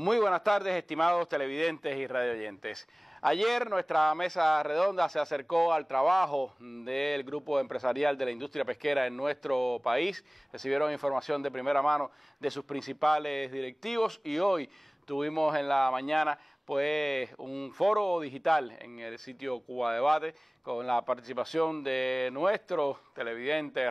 Muy buenas tardes, estimados televidentes y radioyentes. Ayer nuestra mesa redonda se acercó al trabajo del grupo empresarial de la industria pesquera en nuestro país. Recibieron información de primera mano de sus principales directivos y hoy tuvimos en la mañana pues un foro digital en el sitio Cuba Debate con la participación de nuestros televidentes,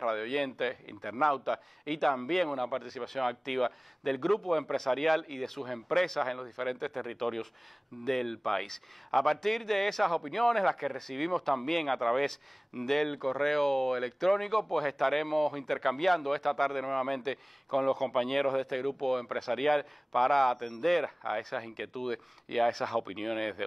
radioyentes, internautas y también una participación activa del grupo empresarial y de sus empresas en los diferentes territorios del país. A partir de esas opiniones, las que recibimos también a través del correo electrónico, pues estaremos intercambiando esta tarde nuevamente con los compañeros de este grupo empresarial para atender a esas inquietudes y a esas opiniones de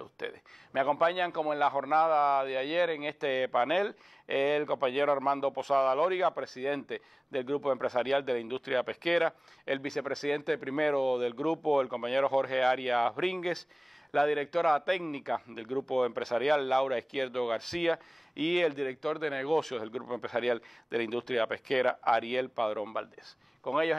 ustedes. Me acompañan como en la jornada de ayer en este panel el compañero Armando Posada Lóriga, presidente del Grupo Empresarial de la Industria Pesquera, el vicepresidente primero del grupo, el compañero Jorge Arias Brínguez, la directora técnica del Grupo Empresarial, Laura Izquierdo García, y el director de negocios del Grupo Empresarial de la Industria Pesquera, Ariel Padrón Valdés. Con ellos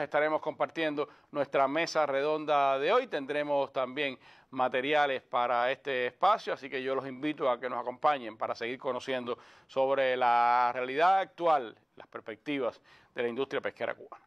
estaremos compartiendo nuestra mesa redonda de hoy. Tendremos también materiales para este espacio, así que yo los invito a que nos acompañen para seguir conociendo sobre la realidad actual, las perspectivas de la industria pesquera cubana.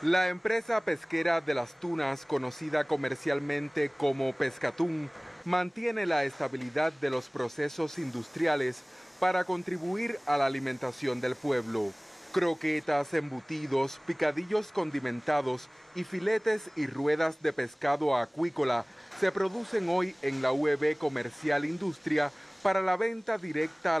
La empresa pesquera de las tunas, conocida comercialmente como Pescatún, mantiene la estabilidad de los procesos industriales para contribuir a la alimentación del pueblo. Croquetas, embutidos, picadillos condimentados y filetes y ruedas de pescado acuícola se producen hoy en la UEB Comercial Industria para la venta directa a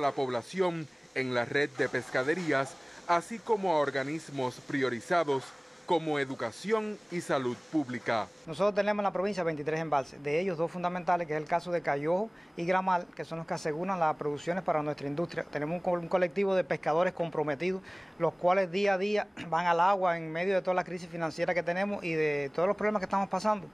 la población en la red de pescaderías, así como a organismos priorizados como educación y salud pública. Nosotros tenemos en la provincia 23 embalses, de ellos dos fundamentales, que es el caso de Cayojo y Gramal, que son los que aseguran las producciones para nuestra industria. Tenemos un, colectivo de pescadores comprometidos, los cuales día a día van al agua en medio de toda la crisis financiera que tenemos y de todos los problemas que estamos pasando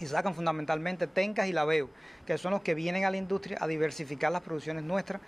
y sacan fundamentalmente tencas y laveo, que son los que vienen a la industria a diversificar las producciones nuestras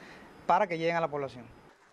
para que lleguen a la población.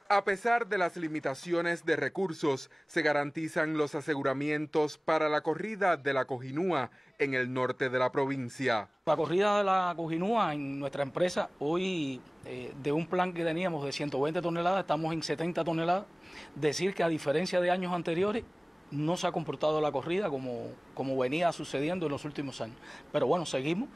A pesar de las limitaciones de recursos, se garantizan los aseguramientos para la corrida de la Cojinúa en el norte de la provincia. La corrida de la Cojinúa en nuestra empresa, hoy eh, de un plan que teníamos de 120 toneladas, estamos en 70 toneladas. Decir que a diferencia de años anteriores, no se ha comportado la corrida como, como venía sucediendo en los últimos años. Pero bueno, seguimos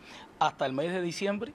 hasta el mes de diciembre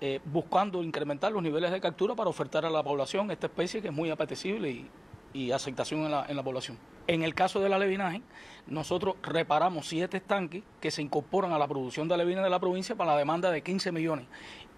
eh, buscando incrementar los niveles de captura para ofertar a la población esta especie que es muy apetecible y, aceptación en la, en la, población. En el caso del alevinaje, nosotros reparamos siete estanques que se incorporan a la producción de alevina de la provincia para la demanda de 15 millones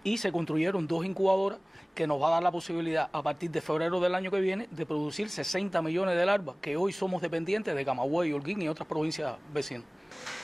y se construyeron dos incubadoras que nos va a dar la posibilidad a partir de febrero del año que viene de producir 60 millones de larvas que hoy somos dependientes de Camagüey, Holguín y otras provincias vecinas.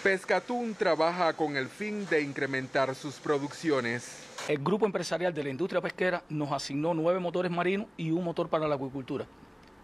Pescatún trabaja con el fin de incrementar sus producciones. El grupo empresarial de la industria pesquera nos asignó nueve motores marinos y un motor para la acuicultura.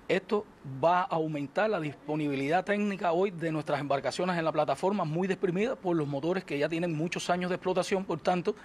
Esto va a aumentar la disponibilidad técnica hoy de nuestras embarcaciones en la plataforma, muy desprimidas por los motores que ya tienen muchos años de explotación. Por tanto,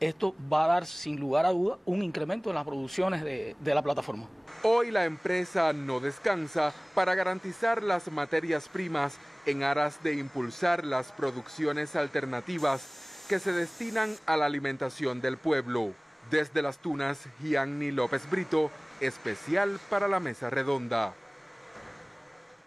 esto va a dar, sin lugar a duda, un incremento en las producciones de, de la plataforma. Hoy la empresa no descansa para garantizar las materias primas en aras de impulsar las producciones alternativas que se destinan a la alimentación del pueblo. Desde las Tunas, Gianni López Brito, especial para la mesa redonda.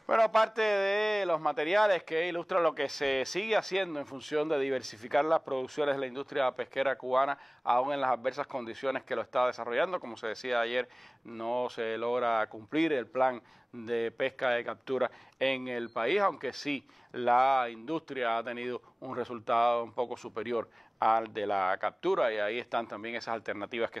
Bueno, aparte de los materiales que ilustran lo que se sigue haciendo en función de diversificar las producciones de la industria pesquera cubana, aún en las adversas condiciones que lo está desarrollando, como se decía ayer, no se logra cumplir el plan de pesca de captura en el país, aunque sí la industria ha tenido un resultado un poco superior al de la captura y ahí están también esas alternativas que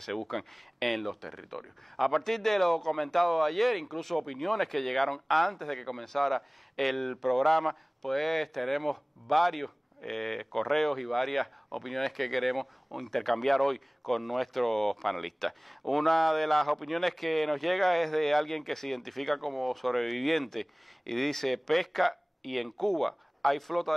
se buscan en los territorios. A partir de lo comentado ayer, incluso opiniones que llegaron antes de que comenzara el programa, pues tenemos varios eh, correos y varias opiniones que queremos intercambiar hoy con nuestros panelistas. Una de las opiniones que nos llega es de alguien que se identifica como sobreviviente y dice pesca y en Cuba hay flota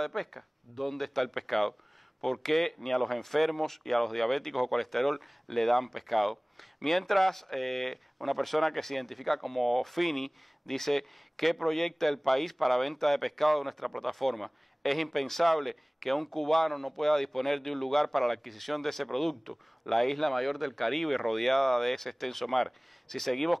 de pesca. ¿Dónde está el pescado? por qué ni a los enfermos y a los diabéticos o colesterol le dan pescado. Mientras eh, una persona que se identifica como Fini dice, ¿qué proyecta el país para venta de pescado de nuestra plataforma? Es impensable que un cubano no pueda disponer de un lugar para la adquisición de ese producto, la isla mayor del Caribe rodeada de ese extenso mar. Si seguimos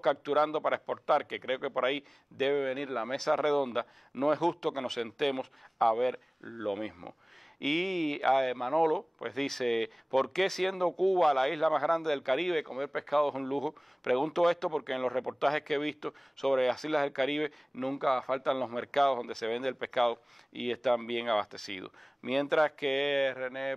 capturando para exportar, que creo que por ahí debe venir la mesa redonda, no es justo que nos sentemos a ver lo mismo. Y eh, Manolo, pues dice, ¿por qué siendo Cuba la isla más grande del Caribe, comer pescado es un lujo? Pregunto esto porque en los reportajes que he visto sobre las islas del Caribe nunca faltan los mercados donde se vende el pescado y están bien abastecidos. Mientras que René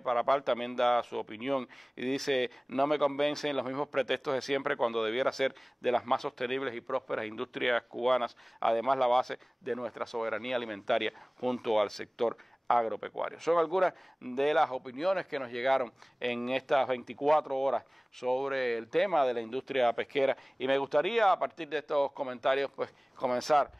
Parapal también da su opinión y dice, no me convencen los mismos pretextos de siempre cuando debiera ser de las más sostenibles y prósperas industrias cubanas, además la base de nuestra soberanía alimentaria junto al sector agropecuario. Son algunas de las opiniones que nos llegaron en estas 24 horas sobre el tema de la industria pesquera y me gustaría a partir de estos comentarios pues comenzar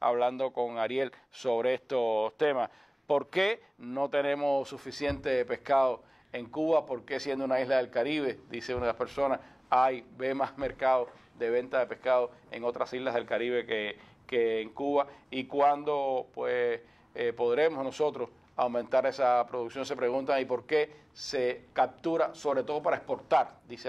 hablando con Ariel sobre estos temas. ¿Por qué no tenemos suficiente pescado en Cuba? ¿Por qué siendo una isla del Caribe, dice una de las personas, hay, ve más mercado de venta de pescado en otras islas del Caribe que, que en Cuba? ¿Y cuándo pues eh, podremos nosotros aumentar esa producción. Se preguntan, ¿y por qué se captura, sobre todo para exportar? Dice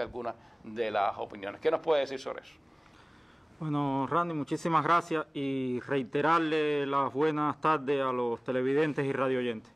alguna de las opiniones. ¿Qué nos puede decir sobre eso? Bueno, Randy, muchísimas gracias y reiterarle las buenas tardes a los televidentes y radioyentes.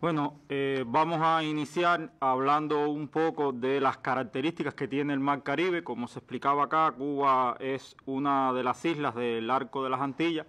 Bueno, eh, vamos a iniciar hablando un poco de las características que tiene el Mar Caribe. Como se explicaba acá, Cuba es una de las islas del arco de las Antillas,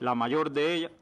la mayor de ellas,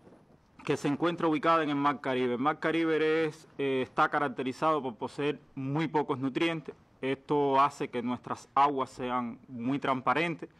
que se encuentra ubicada en el Mar Caribe. El Mar Caribe eh, está caracterizado por poseer muy pocos nutrientes. Esto hace que nuestras aguas sean muy transparentes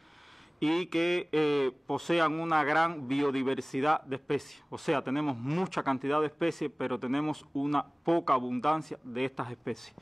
y que eh, posean una gran biodiversidad de especies. O sea, tenemos mucha cantidad de especies, pero tenemos una poca abundancia de estas especies.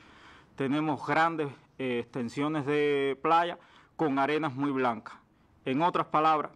Tenemos grandes eh, extensiones de playa con arenas muy blancas. En otras palabras,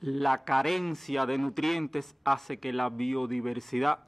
la carencia de nutrientes hace que la biodiversidad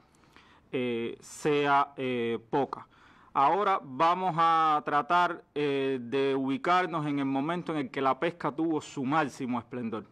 eh, sea eh, poca. Ahora vamos a tratar eh, de ubicarnos en el momento en el que la pesca tuvo su máximo esplendor.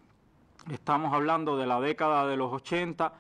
Estamos hablando de la década de los 80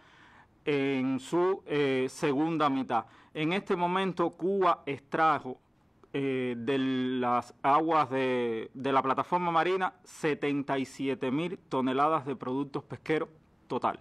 en su segunda mitad. En este momento Cuba extrajo eh, de las aguas de, la plataforma marina 77 mil toneladas de productos pesqueros total.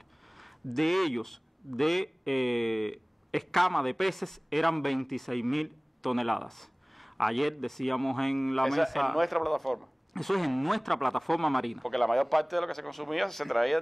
De ellos, de eh, escama de peces, eran 26 mil toneladas. Ayer decíamos en la mesa... En nuestra plataforma. Eso es en nuestra plataforma marina. Porque la mayor parte de lo que se consumía se traía,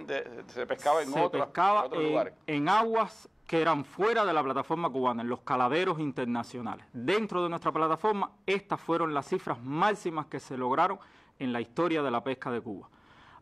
se pescaba en, otros, lugares. En aguas que eran fuera de la plataforma cubana, en los caladeros internacionales. Dentro de nuestra plataforma, estas fueron las cifras máximas que se lograron en la historia de la pesca de Cuba.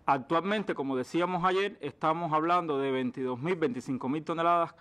Actualmente, como decíamos ayer, estamos hablando de 22.000, 25.000 toneladas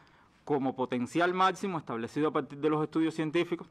como potencial máximo establecido a partir de los estudios científicos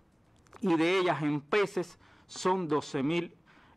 y de ellas en peces son 12.000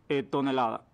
eh.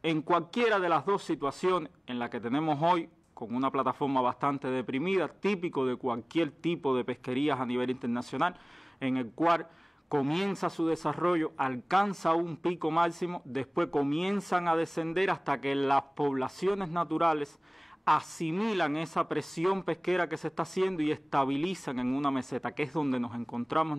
En cualquiera de las dos situaciones en las que tenemos hoy con una plataforma bastante deprimida, típico de cualquier tipo de pesquerías a nivel internacional, en el cual comienza su desarrollo, alcanza un pico máximo, después comienzan a descender hasta que las poblaciones naturales asimilan esa presión pesquera que se está haciendo y estabilizan en una meseta, que es donde nos encontramos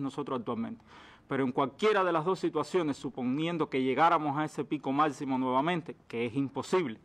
nosotros actualmente. Pero en cualquiera de las dos situaciones, suponiendo que llegáramos a ese pico máximo nuevamente, que es imposible,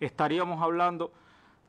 estaríamos hablando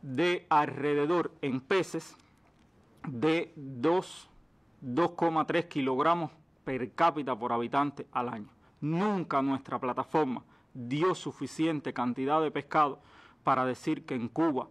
de alrededor en peces de 2,3 kilogramos per cápita por habitante al año. Nunca nuestra plataforma dio suficiente cantidad de pescado para decir que en Cuba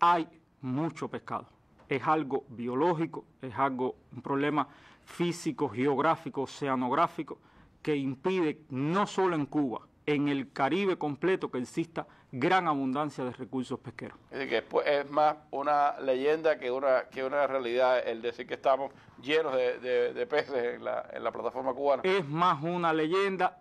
hay mucho pescado. Es algo biológico, es algo, un problema físico, geográfico, oceanográfico, que impide no solo en Cuba, en el Caribe completo que exista gran abundancia de recursos pesqueros. Es decir, que es más una leyenda que una, que una realidad el decir que estamos llenos de, peces en la, en la, plataforma cubana. Es más una leyenda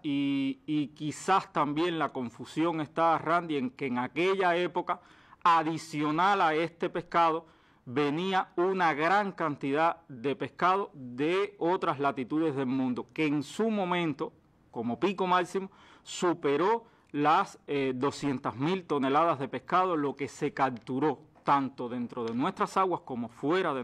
y, y quizás también la confusión está, Randy, en que en aquella época, adicional a este pescado, venía una gran cantidad de pescado de otras latitudes del mundo, que en su momento, como pico máximo, superó las eh, 200.000 toneladas de pescado, lo que se capturó tanto dentro de nuestras aguas como fuera de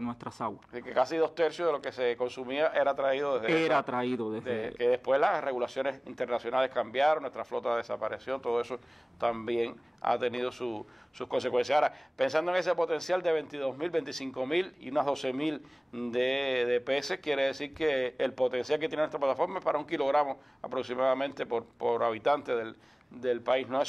nuestras aguas. Así que casi dos tercios de lo que se consumía era traído desde... Era traído desde... De, que después las regulaciones internacionales cambiaron, nuestra flota desapareció, todo eso también ha tenido su, sus consecuencias. Ahora, pensando en ese potencial de 22 mil, 25 mil y unas 12 mil de, de, peces, quiere decir que el potencial que tiene nuestra plataforma es para un kilogramo aproximadamente por, por habitante del, del país no es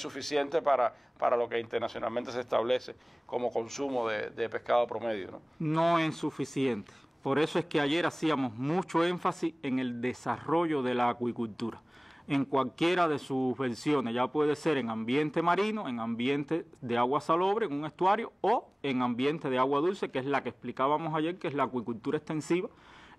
suficiente para, para lo que internacionalmente se establece como consumo de, de pescado promedio. ¿no? no es suficiente. Por eso es que ayer hacíamos mucho énfasis en el desarrollo de la acuicultura, en cualquiera de sus versiones, ya puede ser en ambiente marino, en ambiente de agua salobre, en un estuario, o en ambiente de agua dulce, que es la que explicábamos ayer, que es la acuicultura extensiva,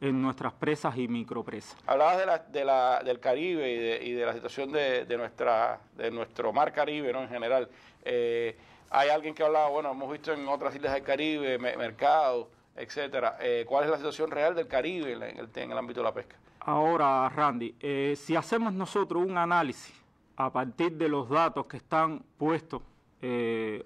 en nuestras presas y micropresas. Hablabas de la, de la, del Caribe y de, y de la situación de, de, nuestra, de nuestro mar Caribe ¿no? en general. Eh, hay alguien que ha hablado, bueno, hemos visto en otras islas del Caribe, me, mercados, etcétera. Eh, ¿Cuál es la situación real del Caribe en el, en el ámbito de la pesca? Ahora, Randy, eh, si hacemos nosotros un análisis a partir de los datos que están puestos eh,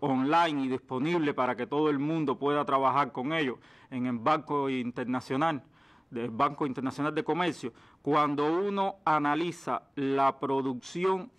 online y disponibles para que todo el mundo pueda trabajar con ellos en el Banco Internacional, del Banco Internacional de Comercio, cuando uno analiza la producción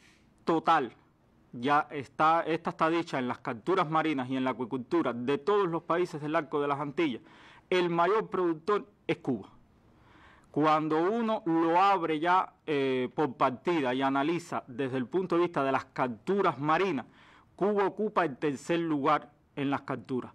total, ya está, esta está dicha en las capturas marinas y en la acuicultura de todos los países del arco de las Antillas, el mayor productor es Cuba. Cuando uno lo abre ya eh, por partida y analiza desde el punto de vista de las capturas marinas, Cuba ocupa el tercer lugar en las capturas.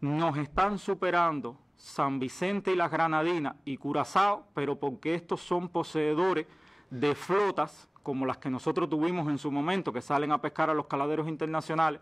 Nos están superando San Vicente y las Granadinas y Curazao, pero porque estos son poseedores de flotas como las que nosotros tuvimos en su momento, que salen a pescar a los caladeros internacionales,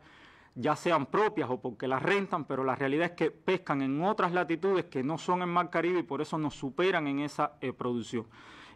ya sean propias o porque las rentan, pero la realidad es que pescan en otras latitudes que no son en Mar Caribe y por eso nos superan en esa eh, producción.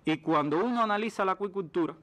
Y cuando uno analiza la acuicultura,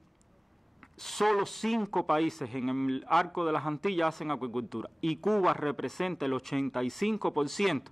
solo cinco países en el arco de las Antillas hacen acuicultura y Cuba representa el 85%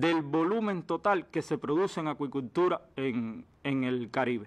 del volumen total que se produce en acuicultura en, en el Caribe.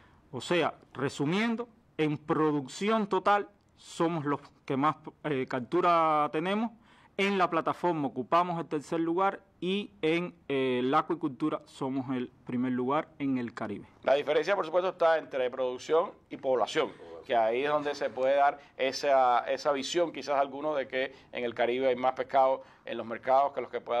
O sea, resumiendo, en producción total somos los que más eh, captura tenemos. En la plataforma ocupamos el tercer lugar y en eh, la acuicultura somos el primer lugar en el Caribe. La diferencia, por supuesto, está entre producción y población, que ahí es donde se puede dar esa, esa visión, quizás alguno, de que en el Caribe hay más pescado en los mercados que los que puede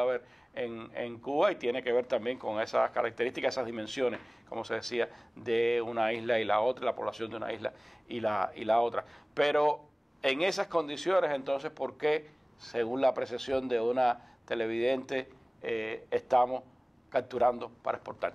haber en, Cuba y tiene que ver también con esas características, esas dimensiones, como se decía, de una isla y la otra, la población de una isla y la, y la otra. Pero en esas condiciones, entonces, ¿por qué, según la apreciación de una televidente, eh, estamos capturando para exportar?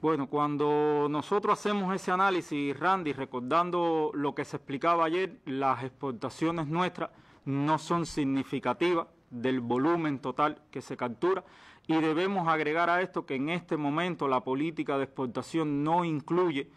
Bueno, cuando nosotros hacemos ese análisis, Randy, recordando lo que se explicaba ayer, las exportaciones nuestras no son significativas del volumen total que se captura. Y debemos agregar a esto que en este momento la política de exportación no incluye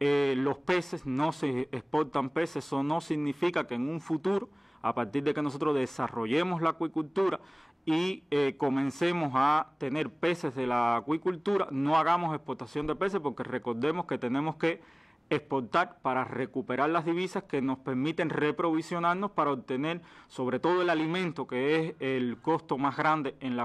eh, los peces, no se exportan peces, eso no significa que en un futuro, a partir de que nosotros desarrollemos la acuicultura y eh, comencemos a tener peces de la acuicultura, no hagamos exportación de peces porque recordemos que tenemos que exportar para recuperar las divisas que nos permiten reprovisionarnos para obtener sobre todo el alimento que es el costo más grande en la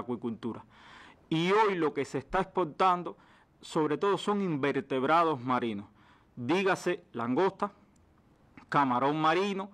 acuicultura. Y hoy lo que se está exportando sobre todo son invertebrados marinos, dígase langosta, camarón marino,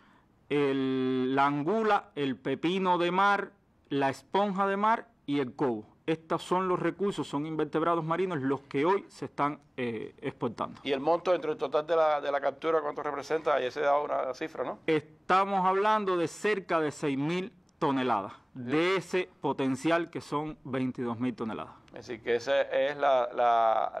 el, la angula, el pepino de mar, la esponja de mar y el cobo estos son los recursos, son invertebrados marinos los que hoy se están eh, exportando. ¿Y el monto dentro del total de la, de la captura cuánto representa? Ahí se da una cifra, ¿no? Estamos hablando de cerca de 6.000 toneladas, de ese potencial que son 22.000 toneladas. Así que esa es la, la,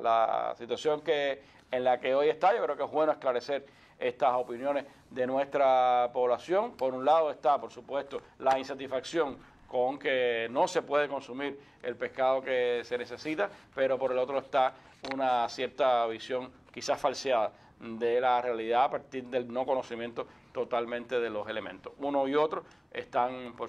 la situación que en la que hoy está. Yo creo que es bueno esclarecer estas opiniones de nuestra población. Por un lado está, por supuesto, la insatisfacción con que no se puede consumir el pescado que se necesita, pero por el otro está una cierta visión quizás falseada de la realidad a partir del no conocimiento totalmente de los elementos. Uno y otro están, por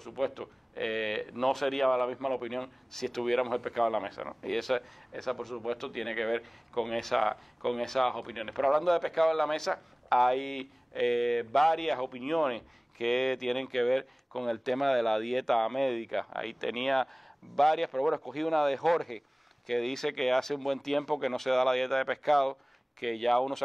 supuesto, eh, no sería la misma la opinión si estuviéramos el pescado en la mesa. ¿no? Y esa, esa, por supuesto, tiene que ver con, esa, con esas opiniones. Pero hablando de pescado en la mesa, hay eh, varias opiniones que tienen que ver con el tema de la dieta médica. Ahí tenía varias, pero bueno, escogí una de Jorge, que dice que hace un buen tiempo que no se da la dieta de pescado, que ya uno se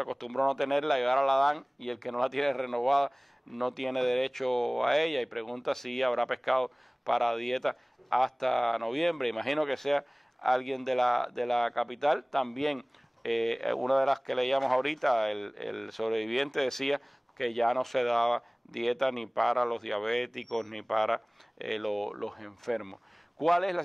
acostumbró a no tenerla y ahora la dan y el que no la tiene renovada no tiene derecho a ella y pregunta si habrá pescado para dieta hasta noviembre. Imagino que sea alguien de la, de la capital. También eh, una de las que leíamos ahorita, el, sobreviviente decía que ya no se daba dieta ni para los diabéticos ni para eh, los enfermos. ¿Cuál es la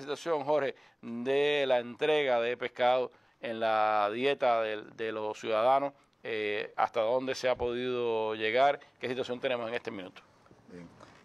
situación, Jorge, de la entrega de pescado en la dieta de, los ciudadanos? Eh, ¿Hasta dónde se ha podido llegar? ¿Qué situación tenemos en este minuto?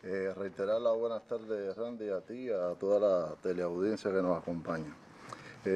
Eh, reiterar las buenas tardes, Randy, a ti, a toda la teleaudiencia que nos acompaña.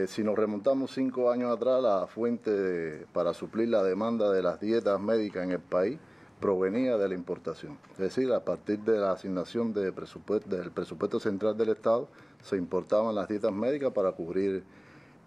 Si nos remontamos cinco años atrás, la fuente para suplir la demanda de las dietas médicas en el país provenía de la importación. Es decir, a partir de la asignación de del presupuesto central del Estado, se importaban las dietas médicas para cubrir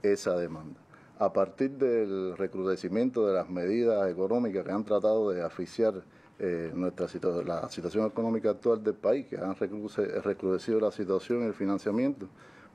esa demanda. A partir del recrudecimiento de las medidas económicas que han tratado de asfixiar eh, nuestra la situación económica actual del país, que han recrudecido la situación y el financiamiento,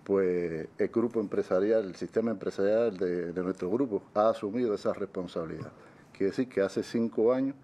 pues el grupo empresarial, el sistema empresarial de, nuestro grupo ha asumido esa responsabilidad. Quiere decir que hace cinco años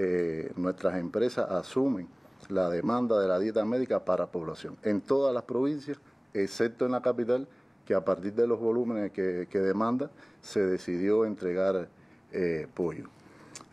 eh, nuestras empresas asumen la demanda de la dieta médica para población en todas las provincias, excepto en la capital, que a partir de los volúmenes que, demanda se decidió entregar eh, pollo.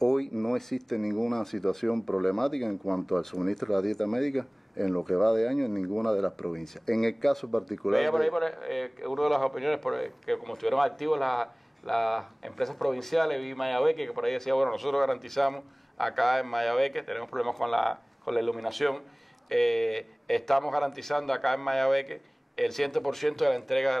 Hoy no existe ninguna situación problemática en cuanto al suministro de la dieta médica en lo que va de año en ninguna de las provincias. En el caso particular... Veía por ahí, por, eh, una de las opiniones, por, que como estuvieron activos las empresas provinciales, vi Mayabeque, que por ahí decía, bueno, nosotros garantizamos acá en Mayabeque, tenemos problemas con la, con la iluminación, eh, estamos garantizando acá en Mayabeque el 100% de la entrega de,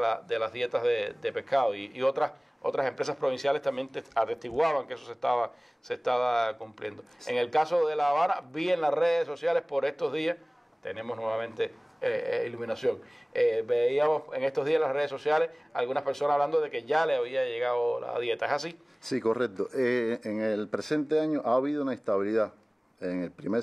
la, de, las dietas de, de pescado y, y otras otras empresas provinciales también atestiguaban que eso se estaba, se estaba cumpliendo. En el caso de La Habana, vi en las redes sociales por estos días, tenemos nuevamente eh, eh, iluminación. Eh, veíamos en estos días en las redes sociales algunas personas hablando de que ya le había llegado la dieta. ¿Es así? Sí, correcto. en el presente año ha habido una estabilidad. En el primer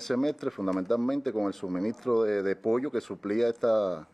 semestre, fundamentalmente con el suministro de pollo que suplía esta,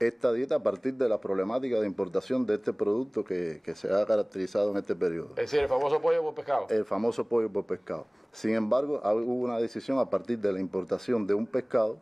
esta dieta a partir de la problemática de importación de este producto que, se ha caracterizado en este periodo. Es decir, el famoso pollo por pescado. El famoso pollo por pescado. Sin embargo, hubo una decisión a partir de la importación de un pescado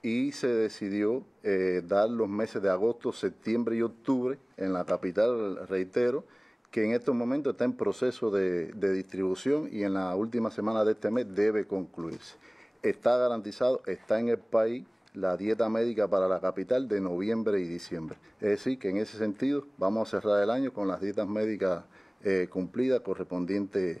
y se decidió eh, dar los meses de agosto, septiembre y octubre en la capital, reitero, que en estos momentos está en proceso de distribución y en la última semana de este mes debe concluirse. Está garantizado, está en el país la dieta médica para la capital de noviembre y diciembre. Es decir, que en ese sentido vamos a cerrar el año con las dietas médicas eh, cumplidas correspondientes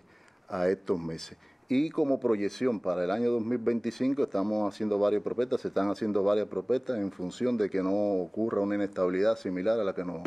a estos meses. Y como proyección para el año 2025 estamos haciendo varias propuestas, se están haciendo varias propuestas en función de que no ocurra una inestabilidad similar a la que nos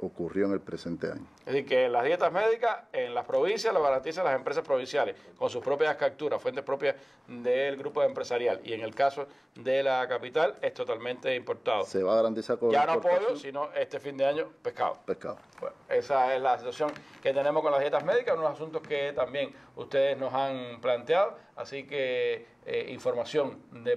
ocurrió en el presente año. Es decir, que las dietas médicas en las provincias las garantizan las empresas provinciales con sus propias capturas, fuentes propias del grupo empresarial. Y en el caso de la capital es totalmente importado. Se va a garantizar con Ya no pollo, sino este fin de año pescado. Pescado. Bueno, esa es la situación que tenemos con las dietas médicas, unos asuntos que también ustedes nos han planteado. Así que eh, información de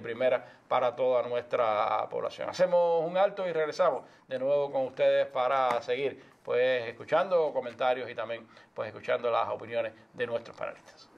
primera para toda nuestra población. Hacemos un alto y regresamos de nuevo con ustedes para seguir pues escuchando comentarios y también pues escuchando las opiniones de nuestros panelistas.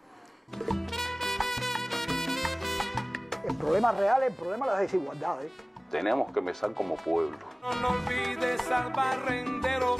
El problema real es el problema de las desigualdades. Tenemos que empezar como pueblo. No, olvides al barrendero,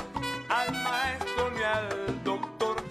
al maestro ni al.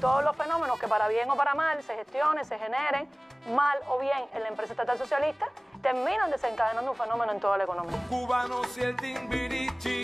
Todos los fenómenos que para bien o para mal se gestionen, se generen, mal o bien en la empresa estatal socialista, terminan desencadenando un fenómeno en toda la economía. Cubanos y el timbirichi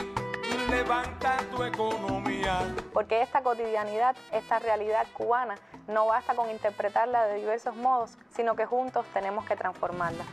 levanta tu economía. Porque esta cotidianidad, esta realidad cubana, no basta con interpretarla de diversos modos, sino que juntos tenemos que transformarla.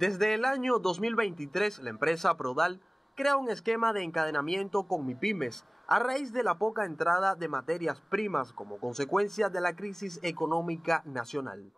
Desde el año 2023, la empresa Prodal crea un esquema de encadenamiento con MIPIMES a raíz de la poca entrada de materias primas como consecuencia de la crisis económica nacional.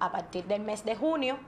A partir del mes de junio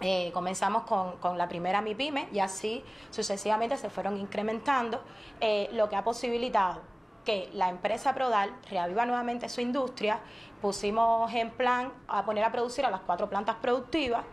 eh, comenzamos con, la primera MIPYME y así sucesivamente se fueron incrementando, eh, lo que ha posibilitado que la empresa Prodal reaviva nuevamente su industria. Pusimos en plan a poner a producir a las cuatro plantas productivas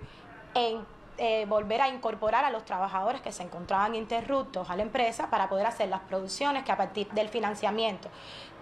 en eh, volver a incorporar a los trabajadores que se encontraban interruptos a la empresa para poder hacer las producciones que a partir del financiamiento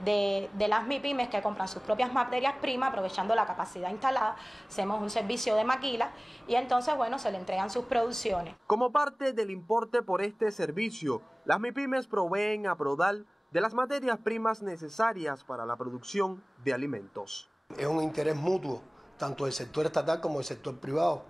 de, de las MIPIMES que compran sus propias materias primas, aprovechando la capacidad instalada, hacemos un servicio de maquila y entonces, bueno, se le entregan sus producciones. Como parte del importe por este servicio, las MIPIMES proveen a Prodal de las materias primas necesarias para la producción de alimentos. Es un interés mutuo, tanto del sector estatal como del sector privado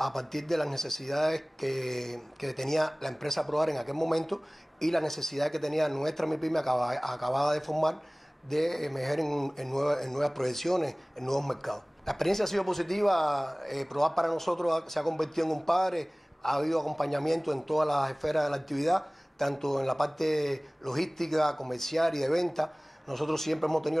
a partir de las necesidades que, que tenía la empresa Proar en aquel momento y la necesidad que tenía nuestra MIPYME acabada, acabada de formar de emerger en, nuevas, en, proyecciones, en nuevos mercados. La experiencia ha sido positiva, eh, para nosotros se ha convertido en un padre, ha habido acompañamiento en todas las esferas de la actividad, tanto en la parte logística, comercial y de venta. Nosotros siempre hemos tenido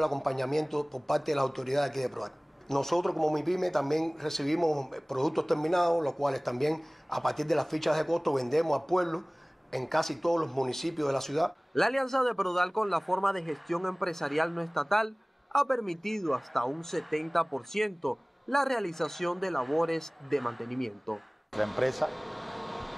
el acompañamiento por parte de las autoridades aquí de Proar. Nosotros como MIPYME también recibimos productos terminados, los cuales también a partir de las fichas de costo vendemos al pueblo en casi todos los municipios de la ciudad. La alianza de Prodal con la forma de gestión empresarial no estatal ha permitido hasta un 70% la realización de labores de mantenimiento. La empresa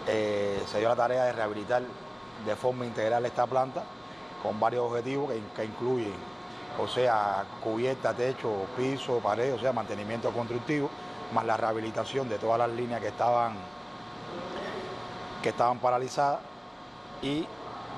eh, se dio la tarea de rehabilitar de forma integral esta planta con varios objetivos que, que incluyen o sea, cubierta, techo, piso, pared, o sea, mantenimiento constructivo, más la rehabilitación de todas las líneas que estaban, que estaban paralizadas y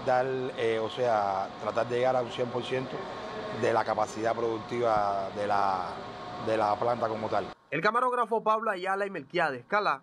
dar, eh, o sea, tratar de llegar a un 100% de la capacidad productiva de la, de la planta como tal. El camarógrafo Pablo Ayala y Melquiades Escala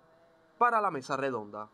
para la mesa redonda.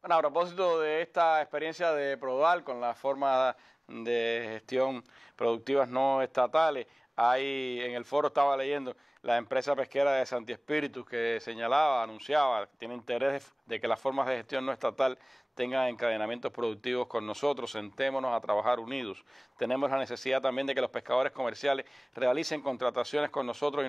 Bueno, a propósito de esta experiencia de Prodal con la forma de gestión productivas no estatales, hay en el foro estaba leyendo la empresa pesquera de Santi Espíritus que señalaba, anunciaba, tiene interés de que las formas de gestión no estatal tengan encadenamientos productivos con nosotros, sentémonos a trabajar unidos. Tenemos la necesidad también de que los pescadores comerciales realicen contrataciones con nosotros y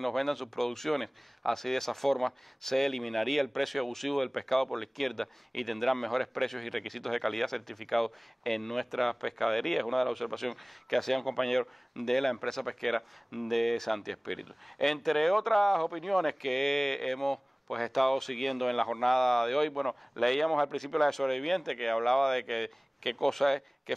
nos vendan sus producciones. Así de esa forma se eliminaría el precio abusivo del pescado por la izquierda y tendrán mejores precios y requisitos de calidad certificados en nuestras pescaderías. Es una de las observaciones que hacían compañeros de la empresa pesquera de Santi Espíritu. Entre otras opiniones que hemos pues he estado siguiendo en la jornada de hoy. Bueno, leíamos al principio la de sobreviviente que hablaba de que qué cosa es, qué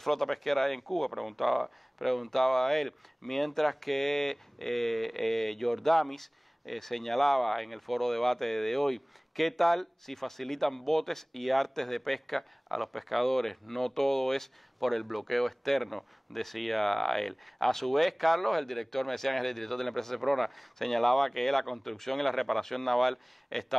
flota pesquera hay en Cuba, preguntaba, preguntaba a él, mientras que eh, eh, Jordamis eh, señalaba en el foro debate de hoy, ¿qué tal si facilitan botes y artes de pesca a los pescadores? No todo es por el bloqueo externo, decía él. A su vez, Carlos, el director, me decían, el director de la empresa Seprona, señalaba que la construcción y la reparación naval está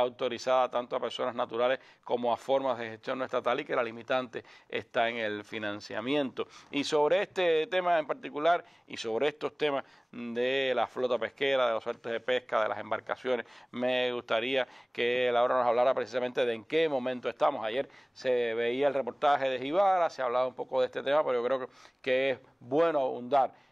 autorizada tanto a personas naturales como a formas de gestión no estatal y que la limitante está en el financiamiento. Y sobre este tema en particular y sobre estos temas de la flota pesquera, de los suertes de pesca, de las embarcaciones, me gustaría que Laura nos hablara precisamente de en qué momento estamos. Ayer se veía el reportaje de Jibara, se ha hablado un poco de este tema, pero yo creo que es bueno abundar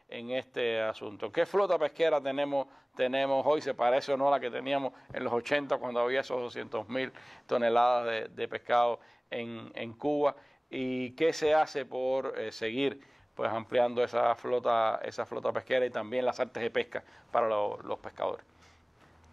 en este asunto. ¿Qué flota pesquera tenemos, tenemos hoy? ¿Se parece o no a la que teníamos en los 80 cuando había esos 200 mil toneladas de, pescado en, Cuba? ¿Y qué se hace por eh, seguir pues ampliando esa flota, esa flota pesquera y también las artes de pesca para lo, los pescadores?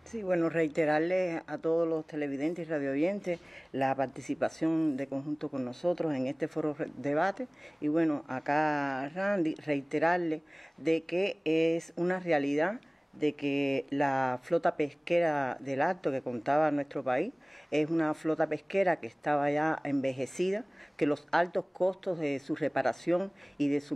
Sí, bueno, reiterarles a todos los televidentes y radioyentes la participación de conjunto con nosotros en este foro debate. Y bueno, acá Randy, reiterarle de que es una realidad de que la flota pesquera del Alto que contaba nuestro país es una flota pesquera que estaba ya envejecida, que los altos costos de su reparación y de su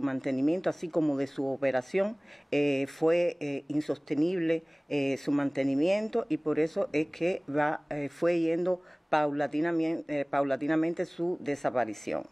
mantenimiento, así como de su operación, eh, fue eh, insostenible eh, su mantenimiento y por eso es que va, fue yendo paulatinamente, paulatinamente su desaparición.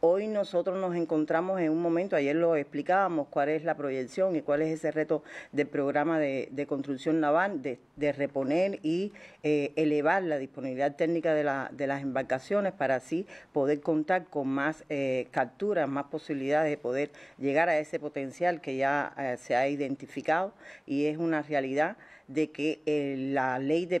Hoy nosotros nos encontramos en un momento, ayer lo explicábamos, cuál es la proyección y cuál es ese reto del programa de, construcción naval, de, reponer y eh, elevar la disponibilidad técnica de, las embarcaciones para así poder contar con más eh, capturas, más posibilidades de poder llegar a ese potencial que ya eh, se ha identificado y es una realidad de que eh, la ley de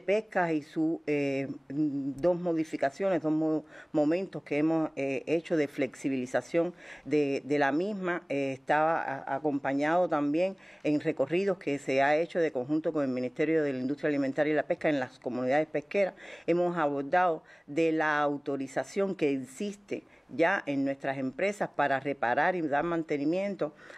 pesca y sus eh, dos modificaciones, dos momentos que hemos eh, hecho de flexibilización de, la misma, estaba acompañado también en recorridos que se ha hecho de conjunto con el Ministerio de la Industria Alimentaria y la Pesca en las comunidades pesqueras. Hemos abordado de la autorización que existe ya en nuestras empresas para reparar y dar mantenimiento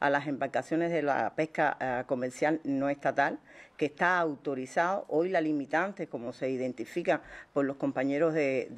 a las embarcaciones de la pesca comercial no estatal que está autorizado. Hoy la limitante, como se identifica por los compañeros de,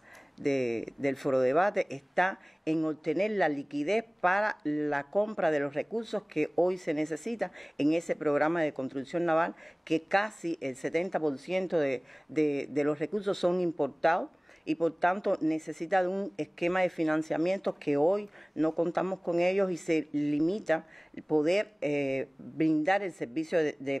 del foro debate, está en obtener la liquidez para la compra de los recursos que hoy se necesita en ese programa de construcción naval, que casi el 70% de, de, de los recursos son importados y por tanto necesita de un esquema de financiamiento que hoy no contamos con ellos y se limita poder eh, brindar el servicio de,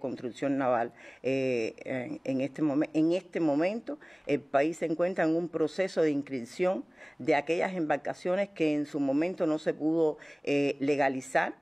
construcción naval. Eh, en, este en este momento el país se encuentra en un proceso de inscripción de aquellas embarcaciones que en su momento no se pudo eh, legalizar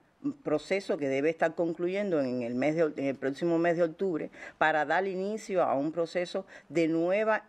proceso que debe estar concluyendo en el, mes en el próximo mes de octubre para dar inicio a un proceso de nuevas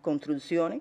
construcciones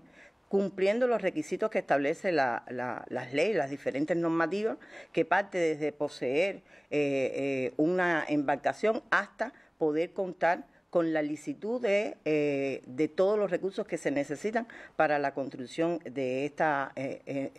cumpliendo los requisitos que establece la, las leyes, las diferentes normativas, que parte desde poseer eh, eh, una embarcación hasta poder contar con la licitud de, eh, de, todos los recursos que se necesitan para la construcción de estas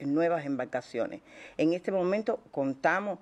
nuevas embarcaciones. En este momento contamos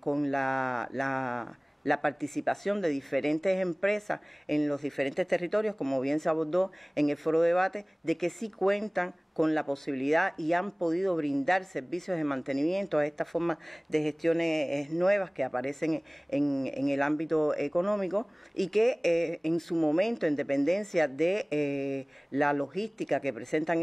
con la la participación de diferentes empresas en los diferentes territorios, como bien se abordó en el foro de debate, de que sí cuentan con la posibilidad y han podido brindar servicios de mantenimiento a esta forma de gestiones nuevas que aparecen en, el ámbito económico y que eh, en su momento, en dependencia de eh, la logística que presentan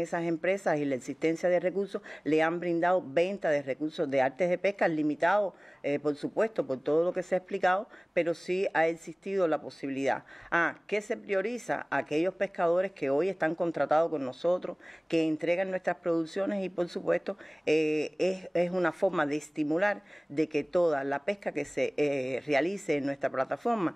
esas empresas y la existencia de recursos, le han brindado venta de recursos de artes de pesca limitados, eh, por supuesto, por todo lo que se ha explicado, pero sí ha existido la posibilidad. Ah, ¿qué se prioriza? Aquellos pescadores que hoy están contratados con nosotros, que entregan nuestras producciones y por supuesto eh, es, una forma de estimular de que toda la pesca que se eh, realice en nuestra plataforma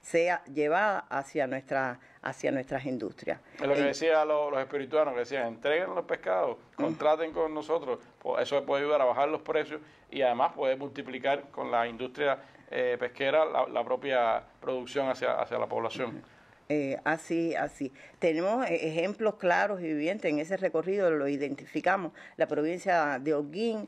sea llevada hacia nuestra hacia nuestras industrias. Es lo que decían los, espirituanos, que decían, entreguen los pescados, contraten con nosotros, pues eso puede ayudar a bajar los precios y además puede multiplicar con la industria eh, pesquera la, propia producción hacia, hacia la población. Eh, así, así. Tenemos eh, ejemplos claros y vivientes en ese recorrido, lo identificamos. La provincia de Holguín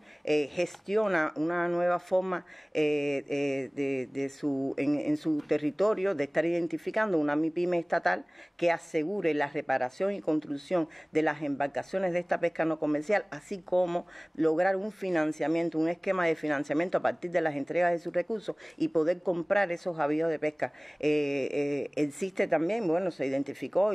eh, gestiona una nueva forma de, su, en, su territorio de estar identificando una MIPYME estatal que asegure la reparación y construcción de las embarcaciones de esta pesca no comercial, así como lograr un financiamiento, un esquema de financiamiento a partir de las entregas de sus recursos y poder comprar esos avíos de pesca. existe también también, bueno, se identificó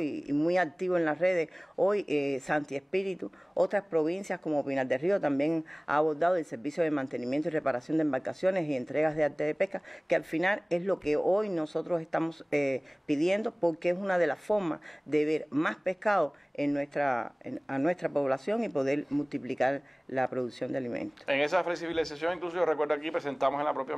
y, muy activo en las redes hoy eh, Santi Espíritu. Otras provincias como Pinar del Río también ha abordado el servicio de mantenimiento y reparación de embarcaciones y entregas de arte de pesca, que al final es lo que hoy nosotros estamos eh, pidiendo porque es una de las formas de ver más pescado en nuestra, a nuestra población y poder multiplicar la producción de alimentos. En esa flexibilización, incluso yo recuerdo aquí presentamos en la propia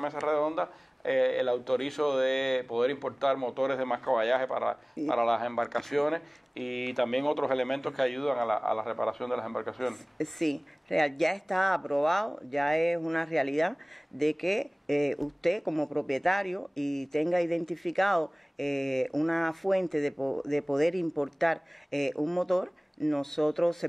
mesa redonda eh, el autorizo de poder importar motores de más caballaje para, para las embarcaciones y también otros elementos que ayudan a la, a la reparación de las embarcaciones. Sí, real, ya está aprobado, ya es una realidad de que eh, usted como propietario y tenga identificado eh, una fuente de, de poder importar eh, un motor, nosotros se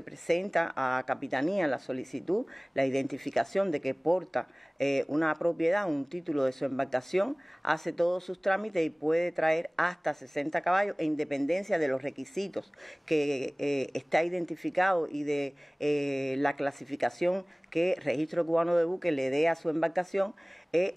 presenta a Capitanía la solicitud, la identificación de que porta eh, una propiedad, un título de su embarcación, hace todos sus trámites y puede traer hasta 60 caballos en dependencia de los requisitos que eh, está identificado y de eh, la clasificación que Registro Cubano de Buque le dé a su embarcación,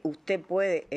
usted puede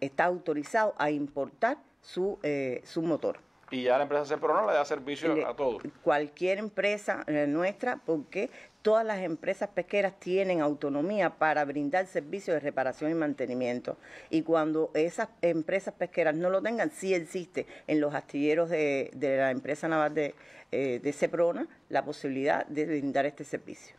está autorizado a importar su, su motor. Y ya la empresa Seprona le da servicio a todos. Cualquier empresa eh, nuestra, porque todas las empresas pesqueras tienen autonomía para brindar servicios de reparación y mantenimiento. Y cuando esas empresas pesqueras no lo tengan, sí existe en los astilleros de, la empresa naval de, eh, de Seprona la posibilidad de brindar este servicio.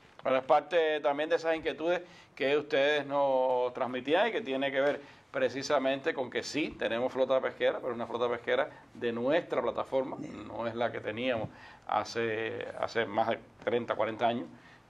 Bueno, es parte también de esas inquietudes que ustedes nos transmitían y que tiene que ver precisamente con que sí, tenemos flota pesquera, pero una flota pesquera de nuestra plataforma, no es la que teníamos hace, hace más de 30, 40 años.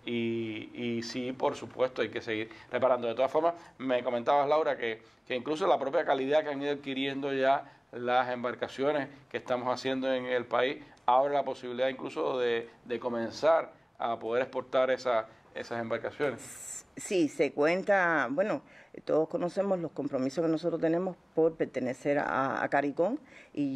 Y, y sí, por supuesto, hay que seguir reparando. De todas formas, me comentabas, Laura, que, que incluso la propia calidad que han ido adquiriendo ya las embarcaciones que estamos haciendo en el país abre la posibilidad incluso de, de comenzar a poder exportar esa, esas embarcaciones. Sí, se cuenta, bueno, todos conocemos los compromisos que nosotros tenemos por pertenecer a, Caricón y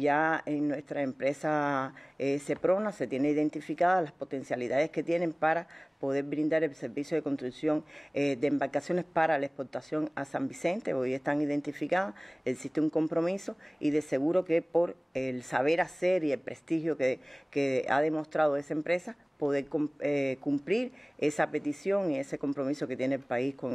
ya en nuestra empresa eh, Ceprona se tiene identificadas las potencialidades que tienen para poder brindar el servicio de construcción eh, de embarcaciones para la exportación a San Vicente. Hoy están identificadas, existe un compromiso y de seguro que por el saber hacer y el prestigio que ha demostrado esa empresa, poder eh, cumplir esa petición y ese compromiso que tiene el país con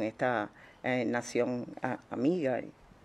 esta eh, nación amiga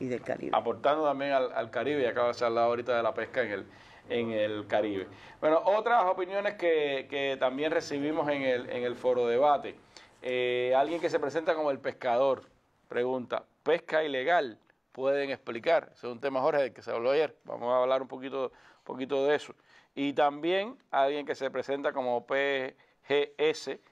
y, del Caribe. Aportando también al, Caribe, y acaba de hablar ahorita de la pesca en el, en el Caribe. Bueno, otras opiniones que, que también recibimos en el, en el foro debate. Eh, alguien que se presenta como el pescador pregunta, ¿pesca ilegal? ¿Pueden explicar? Es un tema, Jorge, del que se habló ayer. Vamos a hablar un poquito, poquito de eso. Y también alguien que se presenta como PGS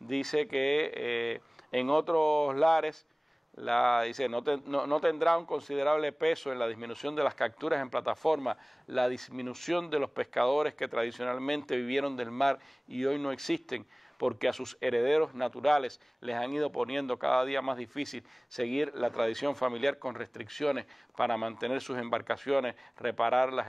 dice que eh, en otros lares la, dice, no, no, tendrá un considerable peso en la disminución de las capturas en plataforma, la disminución de los pescadores que tradicionalmente vivieron del mar y hoy no existen, porque a sus herederos naturales les han ido poniendo cada día más difícil seguir la tradición familiar con restricciones para mantener sus embarcaciones, repararlas,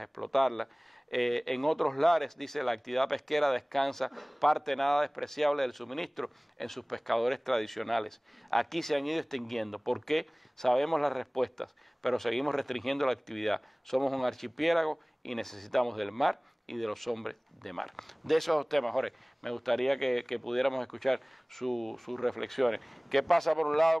explotarlas. Eh, en otros lares, dice, la actividad pesquera descansa parte nada despreciable del suministro en sus pescadores tradicionales. Aquí se han ido extinguiendo. ¿Por qué? Sabemos las respuestas, pero seguimos restringiendo la actividad. Somos un archipiélago y necesitamos del mar y de los hombres de mar. De esos temas, Jorge, me gustaría que, pudiéramos escuchar sus reflexiones. ¿Qué pasa por un lado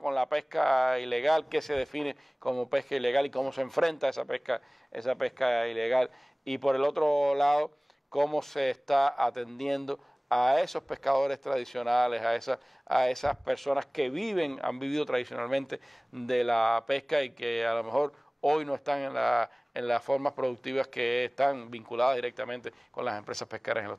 con la pesca ilegal? ¿Qué se define como pesca ilegal y cómo se enfrenta esa pesca, esa pesca ilegal? y por el otro lado, cómo se está atendiendo a esos pescadores tradicionales, a, esas, a esas personas que viven, han vivido tradicionalmente de la pesca y que a lo mejor hoy no están en, la, en las formas productivas que están vinculadas directamente con las empresas pesqueras en los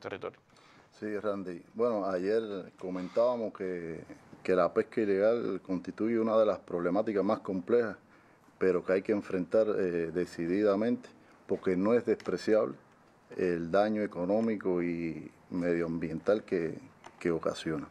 territorios. Sí, Randy. Bueno, ayer comentábamos que, que la pesca ilegal constituye una de las problemáticas más complejas, pero que hay que enfrentar eh, decididamente porque no es despreciable el daño económico y medioambiental que, ocasiona.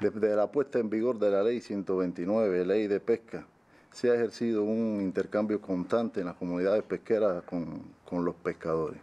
Desde la puesta en vigor de la Ley 129, Ley de Pesca, se ha ejercido un intercambio constante en las comunidades pesqueras con, con los pescadores.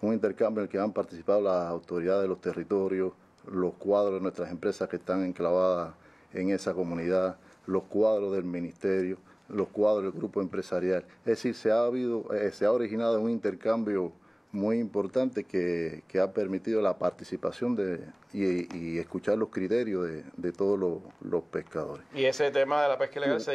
Un intercambio en el que han participado las autoridades de los territorios, los cuadros de nuestras empresas que están enclavadas en esa comunidad, los cuadros del ministerio, los cuadros del grupo empresarial. Es decir, se ha, habido, eh, se ha originado un intercambio muy importante que, ha permitido la participación de, y, escuchar los criterios de, todos los, pescadores. ¿Y ese tema de la pesca ilegal se, ha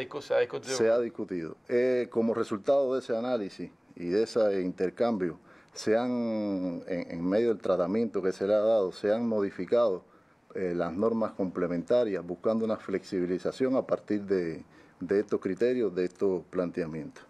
discutido? Se ha discutido. Eh, como resultado de ese análisis y de ese intercambio, se han, en, medio del tratamiento que se le ha dado, se han modificado eh, las normas complementarias, buscando una flexibilización a partir de, de estos criterios, de estos planteamientos.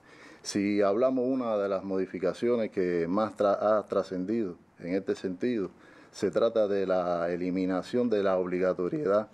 Si hablamos una de las modificaciones que más ha trascendido en este sentido, se trata de la eliminación de la obligatoriedad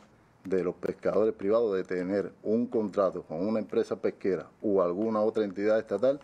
de los pescadores privados de tener un contrato con una empresa pesquera o alguna otra entidad estatal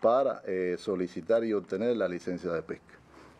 para eh, solicitar y obtener la licencia de pesca.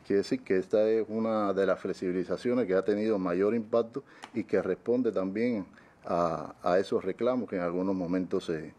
Quiere decir que esta es una de las flexibilizaciones que ha tenido mayor impacto y que responde también a, esos reclamos que en algunos momentos se,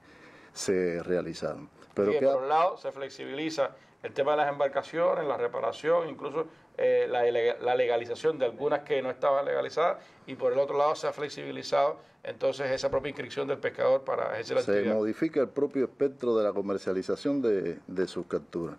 se realizaron. Pero y por un lado se flexibiliza el tema de las embarcaciones, la reparación, incluso eh, la, legalización de algunas que no estaban legalizadas y por el otro lado se ha flexibilizado entonces esa propia inscripción del pescador para ejercer la se modifica el propio espectro de la comercialización de, sus capturas.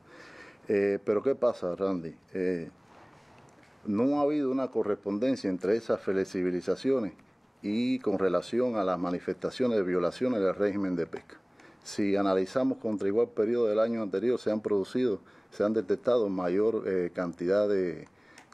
Eh, pero ¿qué pasa, Randy? Eh, no ha habido una correspondencia entre esas flexibilizaciones y con relación a las manifestaciones de violaciones del régimen de pesca. Si analizamos contra igual periodo del año anterior, se han producido, se han detectado mayor eh, cantidad de,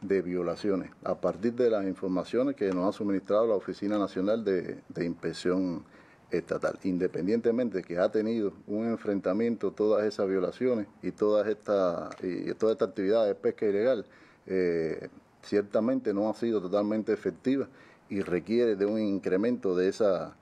de, violaciones. A partir de las informaciones que nos ha suministrado la Oficina Nacional de, de Inspección Estatal, independientemente de que ha tenido un enfrentamiento todas esas violaciones y todas estas y toda esta actividad de pesca ilegal, eh, ciertamente no ha sido totalmente efectiva y requiere de un incremento de esa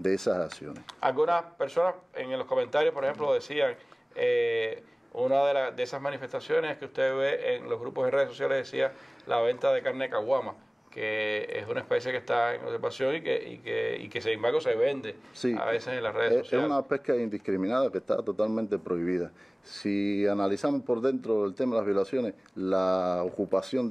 de esas acciones. Algunas personas en los comentarios, por ejemplo, decían, eh, una de, de esas manifestaciones que usted ve en los grupos de redes sociales decía la venta de carne de caguama, que es una especie que está en observación y que, y que, y que sin embargo se vende a veces en las redes sociales. Es una pesca indiscriminada que está totalmente prohibida. Si analizamos por dentro el tema de las violaciones, la ocupación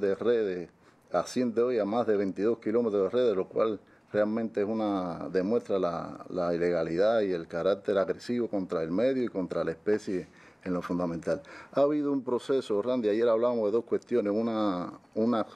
de redes asciende hoy a más de 22 kilómetros de redes, lo cual realmente es una demuestra la, ilegalidad y el carácter agresivo contra el medio y contra la especie en lo fundamental. Ha habido un proceso, Randy, ayer hablamos de dos cuestiones, una, una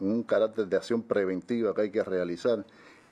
un carácter de acción preventiva que hay que realizar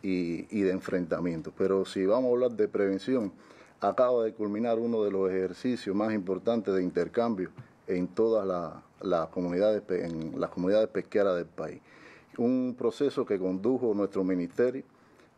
y, y, de enfrentamiento. Pero si vamos a hablar de prevención, acaba de culminar uno de los ejercicios más importantes de intercambio en todas las la comunidades, en las comunidades pesqueras del país. Un proceso que condujo nuestro ministerio,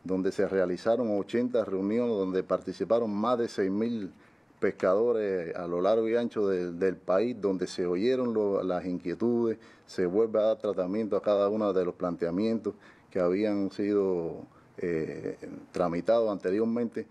donde se realizaron 80 reuniones, donde participaron más de 6.000 pescadores a lo largo y ancho del, país, donde se oyeron las inquietudes, se vuelve a dar tratamiento a cada uno de los planteamientos que habían sido eh, tramitados anteriormente,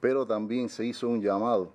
pero también se hizo un llamado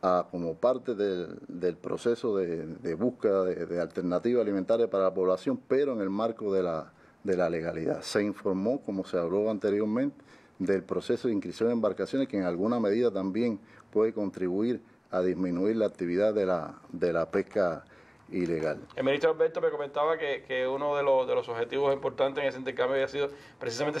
a, como parte del, proceso de, búsqueda de, de, alternativas alimentarias para la población, pero en el marco de la, de la legalidad. Se informó, como se habló anteriormente, del proceso de inscripción de embarcaciones que en alguna medida también puede contribuir a disminuir la actividad de la, de la pesca ilegal. El ministro Alberto me comentaba que, que uno de los, de los objetivos importantes en ese intercambio había sido precisamente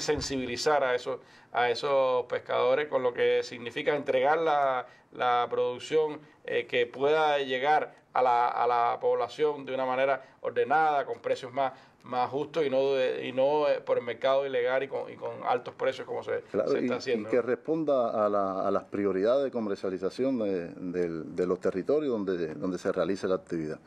sensibilizar a esos, a esos pescadores con lo que significa entregar la, la producción eh, que pueda llegar a la, a la población de una manera ordenada, con precios más, más justos y no de, y no eh, por el mercado ilegal y con, y con altos precios como se, claro, se está y, haciendo. Y que responda a, la, a, las prioridades de comercialización de, de, de, los territorios donde, donde se realice la actividad.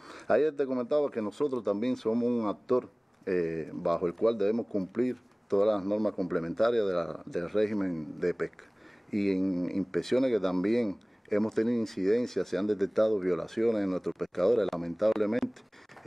Ayer te comentaba que nosotros también somos un actor eh, bajo el cual debemos cumplir todas las normas complementarias la, del régimen de pesca. Y en inspecciones que también hemos tenido incidencias, se han detectado violaciones en nuestros pescadores, lamentablemente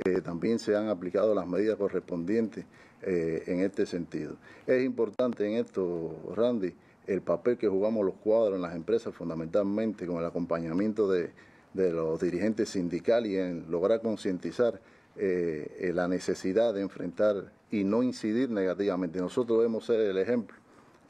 eh, también se han aplicado las medidas correspondientes eh, en este sentido. Es importante en esto, Randy, el papel que jugamos los cuadros en las empresas, fundamentalmente con el acompañamiento de, de los dirigentes sindicales y en lograr concientizar eh, la necesidad de enfrentar y no incidir negativamente. Nosotros debemos ser el ejemplo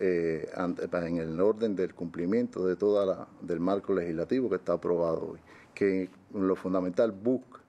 en el orden del cumplimiento de toda la, del marco legislativo que está aprobado hoy, que lo fundamental busca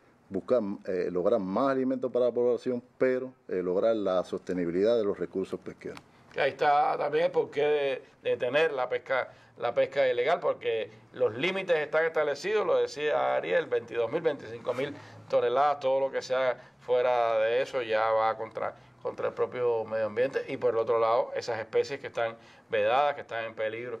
buscar eh, lograr más alimentos para la población, pero eh, lograr la sostenibilidad de los recursos pesqueros. Ahí está también el porqué de, de la pesca, la pesca ilegal, porque los límites están establecidos, lo decía Ariel, 22 mil, 25 mil toneladas, todo lo que sea fuera de eso ya va contra, contra el propio medio ambiente y por el otro lado esas especies que están vedadas, que están en peligro,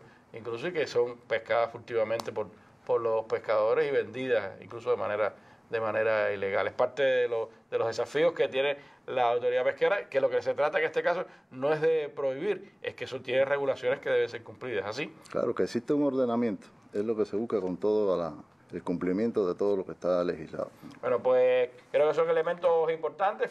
incluso y que son pescadas furtivamente por, por los pescadores y vendidas incluso de manera de manera ilegal. Es parte de, lo, de, los desafíos que tiene la autoridad pesquera, que lo que se trata en este caso no es de prohibir, es que eso tiene regulaciones que deben ser cumplidas, ¿así? Claro, que existe un ordenamiento, es lo que se busca con todo la, el cumplimiento de todo lo que está legislado. Bueno, pues creo que son elementos importantes,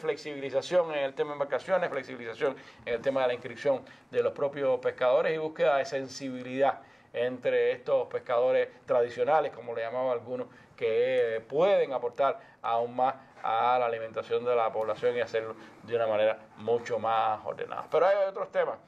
flexibilización en el tema de embarcaciones, flexibilización en el tema de la inscripción de los propios pescadores y búsqueda de sensibilidad entre estos pescadores tradicionales, como le llamaban algunos, que pueden aportar aún más a la alimentación de la población y hacerlo de una manera mucho más ordenada. Pero hay otros temas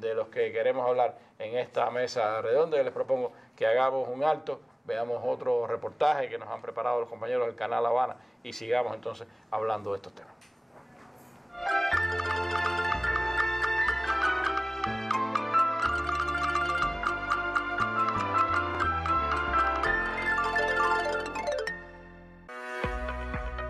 de los que queremos hablar en esta mesa redonda les propongo que hagamos un alto, veamos otro reportaje que nos han preparado los compañeros del canal Habana y sigamos entonces hablando de estos temas.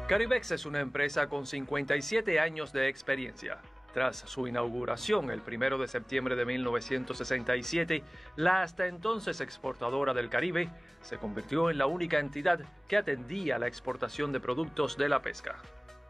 Caribex es una empresa con 57 años de experiencia. Tras su inauguración el 1 de septiembre de 1967, la hasta entonces exportadora del Caribe se convirtió en la única entidad que atendía la exportación de productos de la pesca.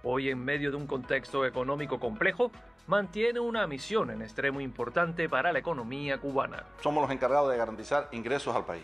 Hoy, en medio de un contexto económico complejo, mantiene una misión en extremo importante para la economía cubana. Somos los encargados de garantizar ingresos al país.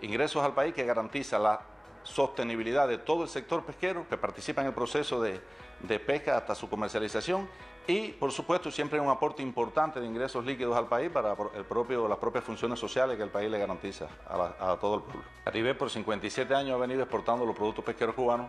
Ingresos al país que garantiza la sostenibilidad de todo el sector pesquero que participa en el proceso de, de pesca hasta su comercialización y, por supuesto, siempre un aporte importante de ingresos líquidos al país para el propio, las propias funciones sociales que el país le garantiza a, todo el pueblo. Caribe por 57 años ha venido exportando los productos pesqueros cubanos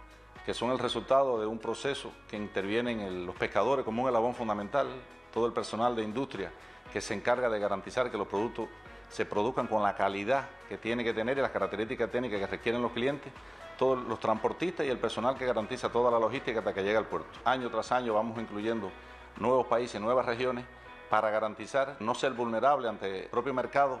que son el resultado de un proceso que intervienen en los pescadores como un elabón fundamental, todo el personal de industria que se encarga de garantizar que los productos se produzcan con la calidad que tiene que tener y las características técnicas que requieren los clientes, todos los transportistas y el personal que garantiza toda la logística hasta que llega al puerto. Año tras año vamos incluyendo nuevos países, nuevas regiones para garantizar no ser vulnerable ante el propio mercado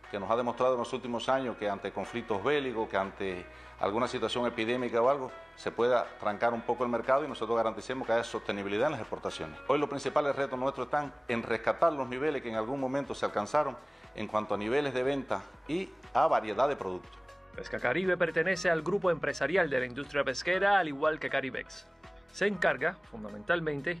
que nos ha demostrado en los últimos años que ante conflictos bélicos, que ante alguna situación epidémica o algo, se pueda trancar un poco el mercado y nosotros garanticemos que haya sostenibilidad en las exportaciones. Hoy los principales retos nuestros están en rescatar los niveles que en algún momento se alcanzaron en cuanto a niveles de venta y a variedad de productos. Pesca Caribe pertenece al grupo empresarial de la industria pesquera, al igual que Caribex. Se encarga, fundamentalmente,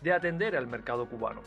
de atender al mercado cubano.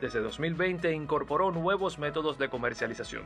Desde 2020 incorporó nuevos métodos de comercialización.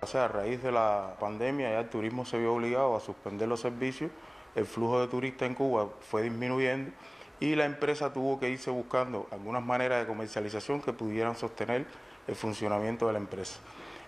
a raíz de la pandemia ya el turismo se vio obligado a suspender los servicios, el flujo de turistas en Cuba fue disminuyendo y la empresa tuvo que irse buscando algunas maneras de comercialización que pudieran sostener el funcionamiento de la empresa.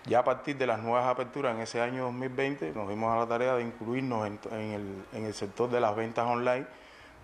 Ya a partir de las nuevas aperturas en ese año 2020 nos dimos a la tarea de incluirnos en, el, sector de las ventas online,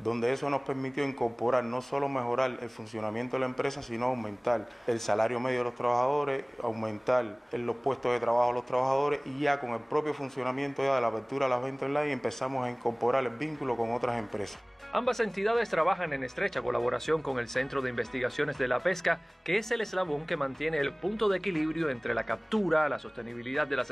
donde eso nos permitió incorporar no solo mejorar el funcionamiento de la empresa, sino aumentar el salario medio de los trabajadores, aumentar los puestos de trabajo de los trabajadores y ya con el propio funcionamiento de la apertura de las ventas online empezamos a incorporar el vínculo con otras empresas. Ambas entidades trabajan en estrecha colaboración con el Centro de Investigaciones de la Pesca, que es el eslabón que mantiene el punto de equilibrio entre la captura, la sostenibilidad de las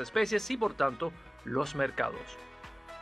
especies y por tanto los mercados.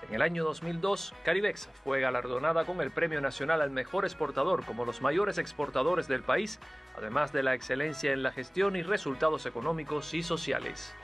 En el año 2002, Caribex fue galardonada con el Premio Nacional al Mejor Exportador como los mayores exportadores del país, además de la excelencia en la gestión y resultados económicos y sociales.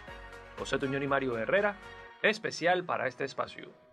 José Tuñón y Mario Herrera, especial para este espacio.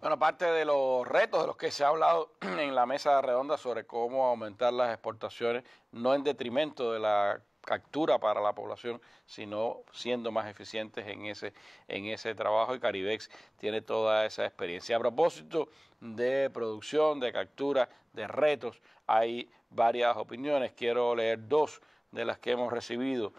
Bueno, parte de los retos de los que se ha hablado en la mesa redonda sobre cómo aumentar las exportaciones, no en detrimento de la captura para la población, sino siendo más eficientes en ese, en ese trabajo y Caribex tiene toda esa experiencia. A propósito de producción, de captura, de retos, hay varias opiniones. Quiero leer dos de las que hemos recibido.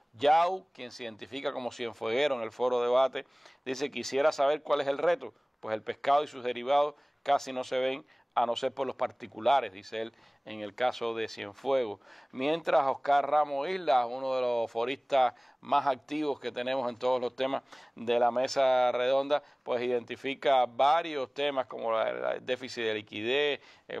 Yau, quien se identifica como cienfueguero en el foro debate, dice, quisiera saber cuál es el reto pues el pescado y sus derivados casi no se ven a no ser por los particulares, dice él en el caso de Cienfuegos. Mientras Oscar Ramos Isla, uno de los foristas más activos que tenemos en todos los temas de la mesa redonda, pues identifica varios temas como el déficit de liquidez, el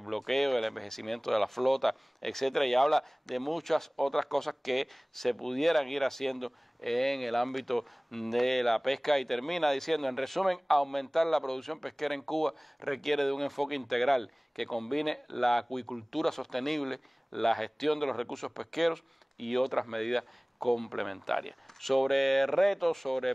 bloqueo, el envejecimiento de la flota, etcétera, y habla de muchas otras cosas que se pudieran ir haciendo en el ámbito de la pesca y termina diciendo, en resumen, aumentar la producción pesquera en Cuba requiere de un enfoque integral que combine la acuicultura sostenible, la gestión de los recursos pesqueros y otras medidas complementarias. Sobre retos, sobre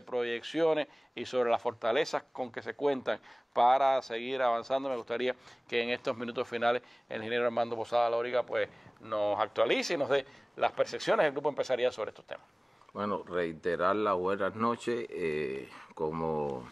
proyecciones y sobre las fortalezas con que se cuentan para seguir avanzando, me gustaría que en estos minutos finales el ingeniero Armando Posada Lóriga pues, nos actualice y nos dé las percepciones del grupo empresarial sobre estos temas. Bueno, reiterar las buenas noches. Eh, como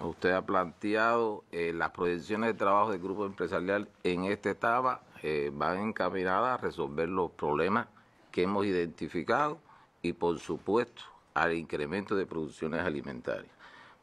usted ha planteado, eh, las proyecciones de trabajo del grupo empresarial en esta etapa eh, van encaminadas a resolver los problemas que hemos identificado y, por supuesto, al incremento de producciones alimentarias.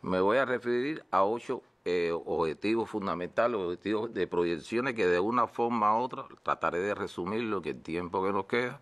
Me voy a referir a ocho objetivos fundamentales, objetivos de proyecciones que de una forma u otra trataré de resumirlo que el tiempo que nos queda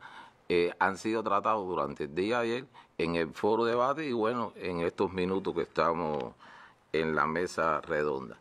eh, han sido tratados durante el día de ayer en el foro de debate y bueno, en estos minutos que estamos en la mesa redonda.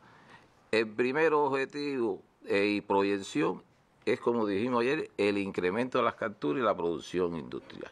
El primer objetivo eh, y proyección es, como dijimos ayer, el incremento de las capturas y la producción industrial.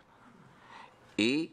Y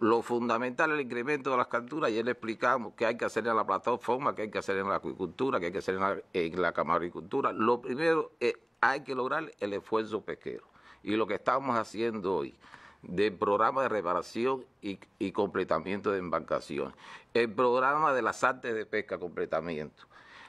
lo fundamental es el incremento de las capturas. Ayer le explicamos qué hay que hacer en la plataforma, qué hay que hacer en la acuicultura, qué hay que hacer en la, en la camaricultura. Lo primero es hay que lograr el esfuerzo pesquero. Y lo que estamos haciendo hoy del programa de reparación y, y completamiento de embarcaciones, el programa de las artes de pesca completamiento,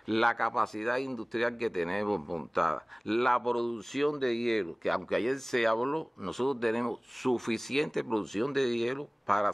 la capacidad industrial que tenemos montada, la producción de hielo, que aunque ayer se habló, nosotros tenemos suficiente producción de hielo para,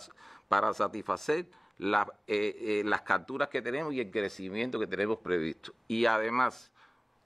para satisfacer eh, eh, las capturas que tenemos y el crecimiento que tenemos previsto. Y además,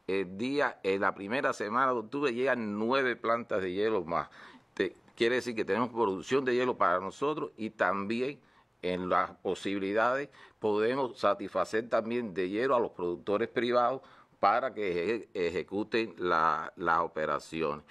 el día, en la primera semana de octubre llegan nueve plantas de hielo más. Te, quiere decir que tenemos producción de hielo para nosotros y también en las posibilidades podemos satisfacer también de hielo a los productores privados para que ejecuten la, las operaciones.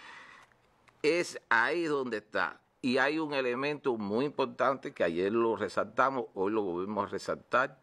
Es ahí donde está. Y hay un elemento muy importante que ayer lo resaltamos, hoy lo volvemos a resaltar,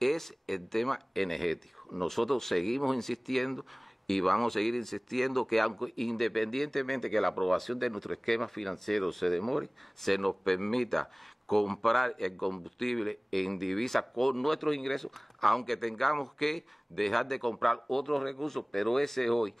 es el tema energético. Nosotros seguimos insistiendo y vamos a seguir insistiendo que aunque, independientemente que la aprobación de nuestro esquema financiero se demore, se nos permita comprar el combustible en divisa con nuestros ingresos, aunque tengamos que dejar de comprar otros recursos, pero ese hoy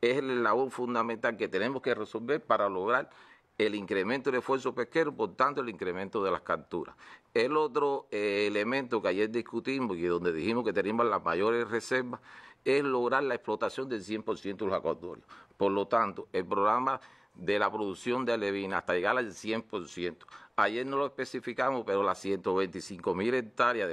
es el eslabón fundamental que tenemos que resolver para lograr el incremento del esfuerzo pesquero, por tanto el incremento de las capturas. El otro eh, elemento que ayer discutimos y donde dijimos que teníamos las mayores reservas es lograr la explotación del 100% de los acuatorios. Por lo tanto, el programa de la producción de alevina hasta llegar al 100%. Ayer no lo especificamos, pero las 125 mil hectáreas de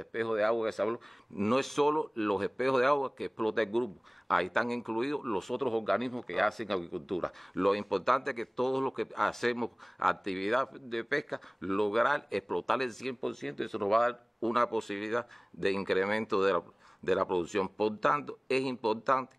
espejos de agua que se habló, no es solo los espejos de agua que explota el grupo, ahí están incluidos los otros organismos que hacen agricultura. Lo importante es que todos los que hacemos actividad de pesca, lograr explotar el 100%, eso nos va a dar una posibilidad de incremento de la, de la producción. Por tanto, es importante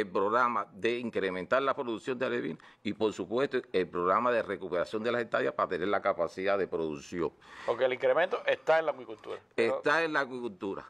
el programa de incrementar la producción de alevina y, por supuesto, el programa de recuperación de las hectáreas para tener la capacidad de producción. Porque el incremento está en la acuicultura. Está en la acuicultura.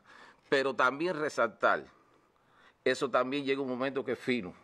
Pero también resaltar, eso también llega un momento que es fino,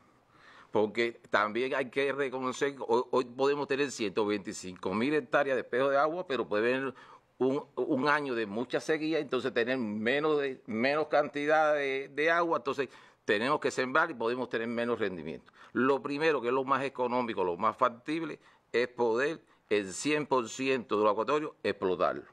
porque también hay que reconocer que hoy, hoy podemos tener 125 mil hectáreas de espejo de agua, pero puede haber un, un, año de mucha sequía, entonces tener menos, de, menos cantidad de, de agua, entonces tenemos que sembrar y podemos tener menos rendimiento. Lo primero, que es lo más económico, lo más factible, es poder el 100% de los acuatorios explotarlo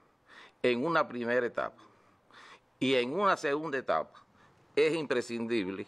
en una primera etapa. Y en una segunda etapa es imprescindible,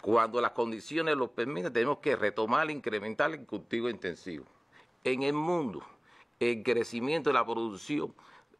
cuando las condiciones lo permiten, tenemos que retomar incrementar el cultivo intensivo. En el mundo, el crecimiento de la producción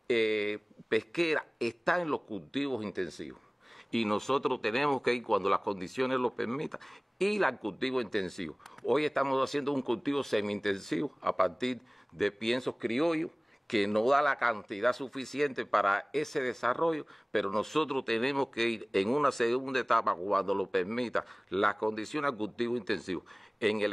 eh, pesquera está en los cultivos intensivos y nosotros tenemos que ir cuando las condiciones lo permitan ir al cultivo intensivo. Hoy estamos haciendo un cultivo semi-intensivo a partir de piensos criollos que no da la cantidad suficiente para ese desarrollo, pero nosotros tenemos que ir en una segunda etapa cuando lo permita las condiciones al cultivo intensivo. En el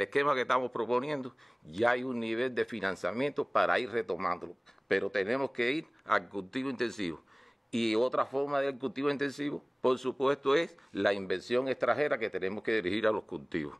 esquema que estamos proponiendo ya hay un nivel de financiamiento para ir retomándolo, pero tenemos que ir al cultivo intensivo. Y otra forma del cultivo intensivo, por supuesto, es la inversión extranjera que tenemos que dirigir a los cultivos.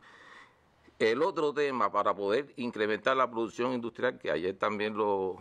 El otro tema para poder incrementar la producción industrial, que ayer también lo,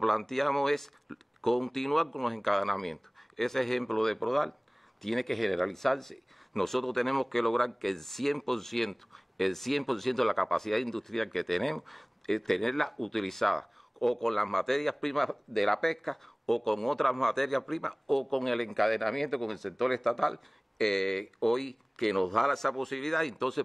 planteamos, es continuar con los encadenamientos. Ese ejemplo de Prodal tiene que generalizarse. Nosotros tenemos que lograr que el 100%, el 100% de la capacidad industrial que tenemos, eh, tenerla utilizada o con las materias primas de la pesca o con otras materias primas o con el encadenamiento con el sector estatal, eh, hoy que nos da esa posibilidad, entonces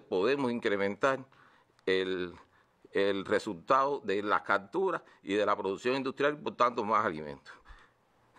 podemos incrementar el, el resultado de las capturas y de la producción industrial y por tanto más alimentos.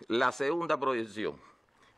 La segunda proyección,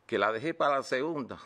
que la dejé para la segunda,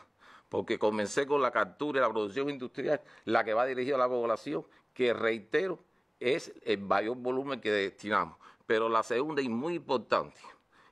porque comencé con la captura y la producción industrial, la que va dirigida a la población, que reitero, es el mayor volumen que destinamos. Pero la segunda y muy importante,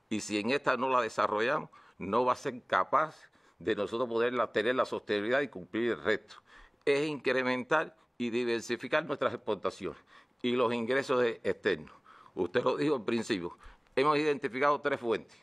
y si en esta no la desarrollamos, no va a ser capaz de nosotros poder tener la sostenibilidad y cumplir el resto. Es incrementar y diversificar nuestras exportaciones y los ingresos externos. Usted lo dijo al principio, hemos identificado tres fuentes.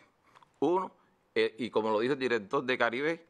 Uno, eh, y como lo dijo el director de Caribe,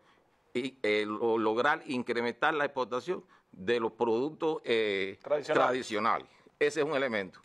y, eh, lograr incrementar la exportación de los productos eh, tradicionales. Ese es un elemento.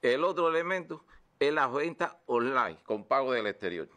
El otro elemento es la venta online con pago del exterior.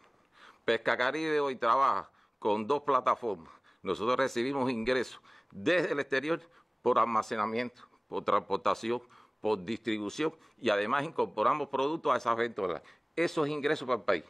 Pesca Caribe hoy trabaja con dos plataformas. Nosotros recibimos ingresos desde el exterior por almacenamiento, por transportación, por distribución y además incorporamos productos a esas ventas online. Eso es ingreso para el país.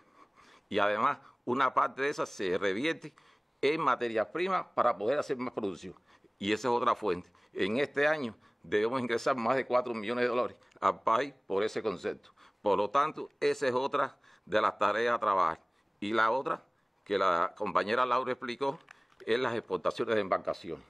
Y además una parte de esa se revierte en materias primas para poder hacer más producción. Y esa es otra fuente. En este año debemos ingresar más de 4 millones de dólares al país por ese concepto. Por lo tanto, esa es otra de las tareas a trabajar. Y la otra, que la compañera Laura explicó, es las exportaciones de embarcaciones.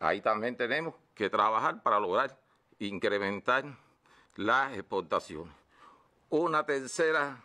Ahí también tenemos que trabajar para lograr incrementar las exportaciones. Una tercera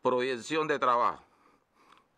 proyección de trabajo,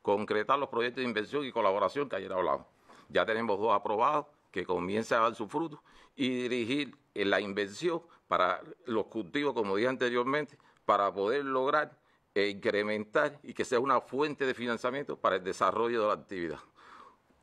concretar los proyectos de inversión y colaboración que ayer hablamos. Ya tenemos dos aprobados que comiencen a dar su fruto y dirigir la inversión para los cultivos, como dije anteriormente, para poder lograr e incrementar y que sea una fuente de financiamiento para el desarrollo de la actividad.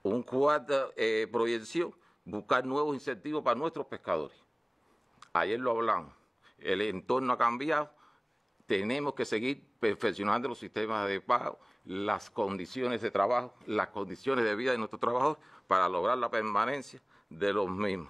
Un cuarta eh, proyección, buscar nuevos incentivos para nuestros pescadores. Ayer lo hablamos, el entorno ha cambiado, tenemos que seguir perfeccionando los sistemas de pago, las condiciones de trabajo, las condiciones de vida de nuestros trabajadores para lograr la permanencia de los mismos.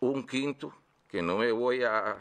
Un quinto, que no me voy a,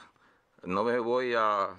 no me voy a,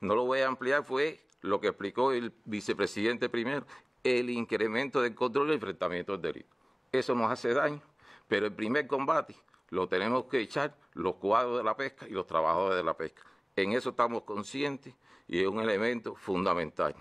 no lo voy a ampliar, fue lo que explicó el vicepresidente primero, el incremento del control y enfrentamiento del delito. Eso nos hace daño, pero el primer combate lo tenemos que echar los cuadros de la pesca y los trabajadores de la pesca. En eso estamos conscientes y es un elemento fundamental.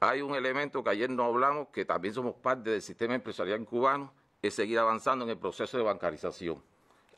Hay un elemento que ayer no hablamos, que también somos parte del sistema empresarial cubano, es seguir avanzando en el proceso de bancarización.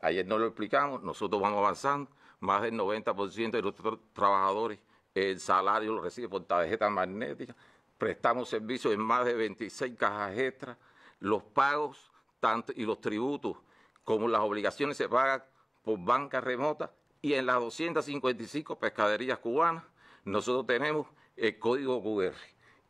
Ayer no lo explicamos, nosotros vamos avanzando, más del 90% de nuestros trabajadores el salario lo recibe por tarjeta magnética, prestamos servicios en más de 26 cajas extras, los pagos tanto, y los tributos como las obligaciones se pagan por banca remota y en las 255 pescaderías cubanas. Nosotros tenemos el código QR,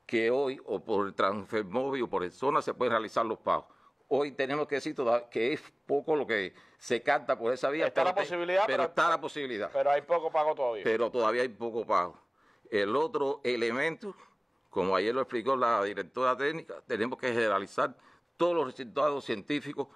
que hoy o por el transfer móvil o por el zona se pueden realizar los pagos. Hoy tenemos que decir que es poco lo que se capta por esa vía. Está la posibilidad, pero, está la posibilidad. Pero hay poco pago todavía. Pero todavía hay poco pago. El otro elemento, como ayer lo explicó la directora técnica, tenemos que generalizar todos los resultados científicos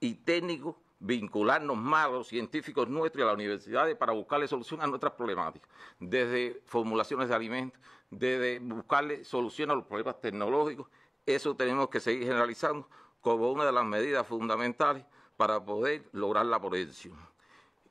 y técnicos vincularnos más a los científicos nuestros y a las universidades para buscarle solución a nuestras problemáticas, desde formulaciones de alimentos, desde buscarle solución a los problemas tecnológicos. Eso tenemos que seguir generalizando como una de las medidas fundamentales para poder lograr la proyección.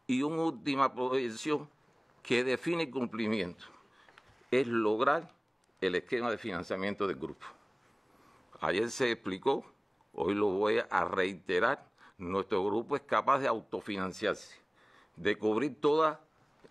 Y una última proyección que define el cumplimiento es lograr el esquema de financiamiento del grupo. Ayer se explicó, hoy lo voy a reiterar, nuestro grupo es capaz de autofinanciarse, de cubrir todas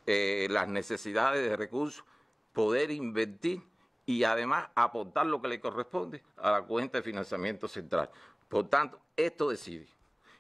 eh, las necesidades de recursos, poder invertir y además aportar lo que le corresponde a la cuenta de financiamiento central. Por tanto, esto decide.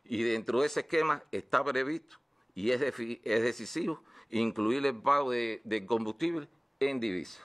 Y dentro de ese esquema está previsto y es, decisivo incluir el pago de, de combustible en divisas.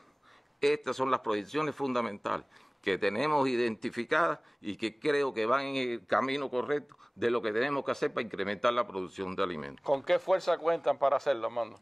Estas son las proyecciones fundamentales que tenemos identificadas y que creo que van en el camino correcto de lo que tenemos que hacer para incrementar la producción de alimentos. ¿Con qué fuerza cuentan para hacerlo, Armando?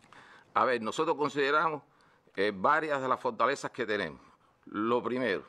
A ver, nosotros consideramos eh, varias de las fortalezas que tenemos. Lo primero,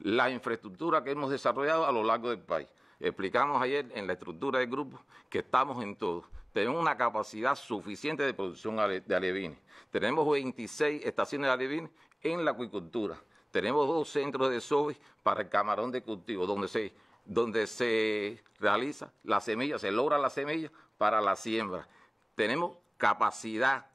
la infraestructura que hemos desarrollado a lo largo del país. Explicamos ayer en la estructura del grupo que estamos en todo. Tenemos una capacidad suficiente de producción de alevines. Tenemos 26 estaciones de alevines en la acuicultura tenemos dos centros de SOBI para el camarón de cultivo, donde se, donde se realiza la semilla, se logra la semilla para la siembra. Tenemos capacidad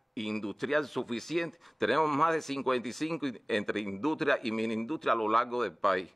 industrial suficiente. Tenemos más de 55 entre industria y mini industria a lo largo del país.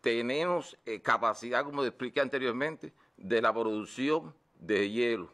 Tenemos eh, capacidad, como expliqué anteriormente, de la producción de hielo.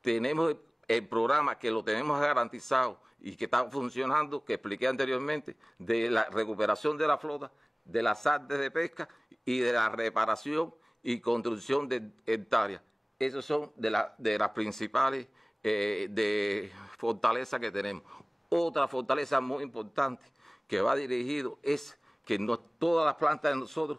Tenemos el programa que lo tenemos garantizado y que está funcionando, que expliqué anteriormente, de la recuperación de la flota, de las artes de pesca y de la reparación y construcción de hectáreas. Esas son de las principales eh, de fortalezas que tenemos. Otra fortaleza muy importante que va dirigido es que no, todas las plantas de nosotros,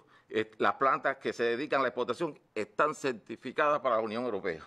eh, las plantas que se dedican a la exportación, están certificadas para la Unión Europea.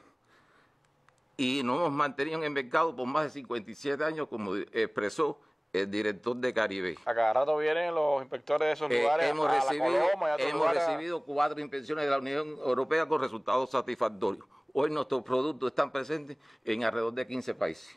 y nos hemos mantenido en el mercado por más de 57 años, como expresó el director de Caribe. A cada rato vienen los inspectores de esos Eh, lugares. hemos a la recibido, Coloma y a otros hemos lugares a- recibido cuatro inspecciones de la Unión Europea con resultados satisfactorios. Hoy nuestros productos están presentes en alrededor de 15 países,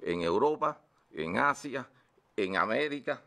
en Europa, en Asia, en América,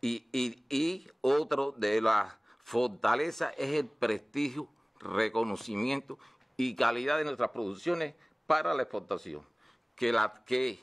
y, otro de las fortalezas es el prestigio, reconocimiento y calidad de nuestras producciones para la exportación, que, la, que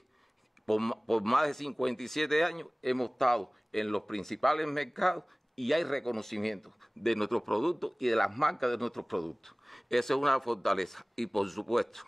por, por más de 57 años hemos estado en los principales mercados y hay reconocimiento de nuestros productos y de las marcas de nuestros productos. Esa es una fortaleza. Y por supuesto,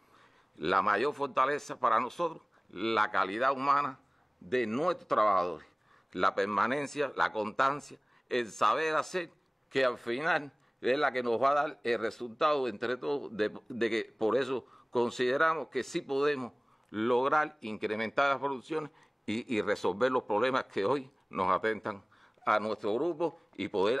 la mayor fortaleza para nosotros, la calidad humana de nuestros trabajadores, la permanencia, la constancia, el saber hacer, que al final es la que nos va a dar el resultado entre todos, de, que por eso consideramos que sí podemos lograr incrementar las producciones y resolver los problemas que hoy nos atentan a nuestro grupo y poder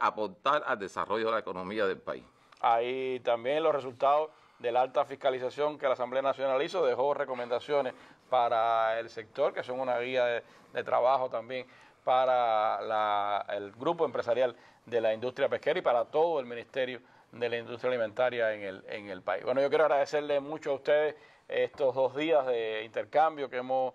aportar al desarrollo de la economía del país. Ahí también los resultados de la alta fiscalización que la Asamblea Nacional hizo, dejó recomendaciones para el sector, que son una guía de, trabajo también para el grupo empresarial de la industria pesquera y para todo el Ministerio de la Industria Alimentaria en el, en el país. Bueno, yo quiero agradecerle mucho a ustedes estos dos días de intercambio que hemos,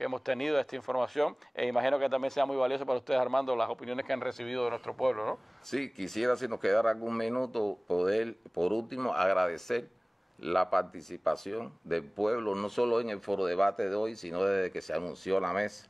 que hemos tenido esta información. E imagino que también sea muy valioso para ustedes, Armando, las opiniones que han recibido de nuestro pueblo, ¿no? Sí, quisiera, si nos quedara algún minuto, poder, por último, agradecer la participación del pueblo, no solo en el foro debate de hoy, sino desde que se anunció la mesa,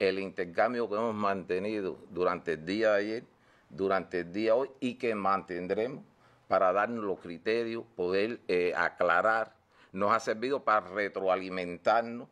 el intercambio que hemos mantenido durante el día de ayer, durante el día de hoy y que mantendremos para darnos los criterios, poder eh, aclarar, nos ha servido para retroalimentarnos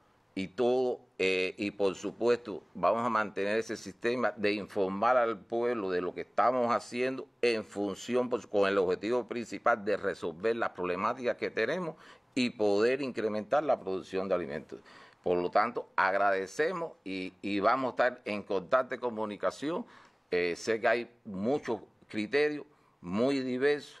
y todo, eh, y por supuesto vamos a mantener ese sistema de informar al pueblo de lo que estamos haciendo en función, pues, con el objetivo principal de resolver las problemáticas que tenemos y poder incrementar la producción de alimentos. Por lo tanto, agradecemos y, y vamos a estar en constante comunicación. Eh, sé que hay muchos criterios muy diversos,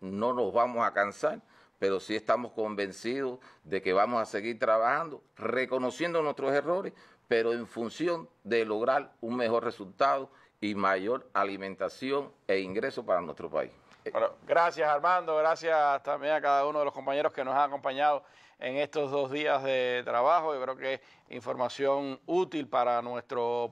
no nos vamos a cansar pero sí estamos convencidos de que vamos a seguir trabajando, reconociendo nuestros errores, pero en función de lograr un mejor resultado y mayor alimentación e ingreso para nuestro país. Bueno, gracias Armando, gracias también a cada uno de los compañeros que nos han acompañado en estos dos días de trabajo. Yo creo que información útil para nuestro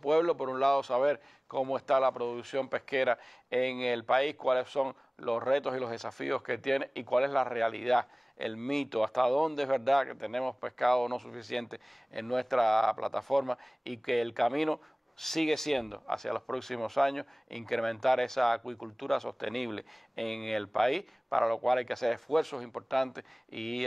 pueblo, por un lado saber cómo está la producción pesquera en el país, cuáles son los retos y los desafíos que tiene y cuál es la realidad, el mito, hasta dónde es verdad que tenemos pescado no suficiente en nuestra plataforma y que el camino sigue siendo hacia los próximos años incrementar esa acuicultura sostenible en el país, para lo cual hay que hacer esfuerzos importantes y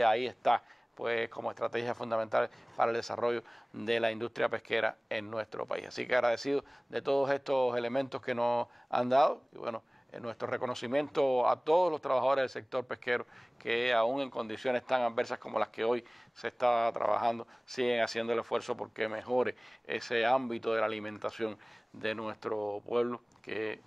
ahí está pues como estrategia fundamental para el desarrollo de la industria pesquera en nuestro país. Así que agradecido de todos estos elementos que nos han dado y bueno, en nuestro reconocimiento a todos los trabajadores del sector pesquero que aún en condiciones tan adversas como las que hoy se está trabajando, siguen haciendo el esfuerzo porque mejore ese ámbito de la alimentación de nuestro pueblo que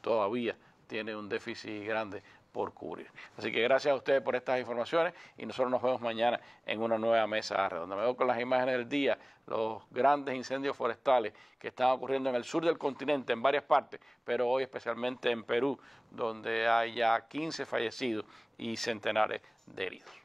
todavía tiene un déficit grande por cubrir. Así que gracias a ustedes por estas informaciones y nosotros nos vemos mañana en una nueva mesa redonda. Me veo con las imágenes del día, los grandes incendios forestales que están ocurriendo en el sur del continente, en varias partes, pero hoy especialmente en Perú, donde hay ya 15 fallecidos y centenares de heridos.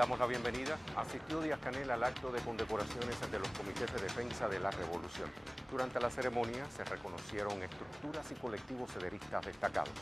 Damos la bienvenida. Asistió Díaz Canel al acto de condecoraciones ante los comités de defensa de la revolución. Durante la ceremonia se reconocieron estructuras y colectivos cederistas destacados.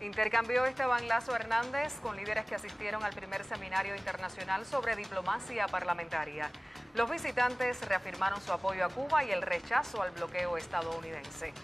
Intercambió Esteban Lazo Hernández con líderes que asistieron al primer seminario internacional sobre diplomacia parlamentaria. Los visitantes reafirmaron su apoyo a Cuba y el rechazo al bloqueo estadounidense.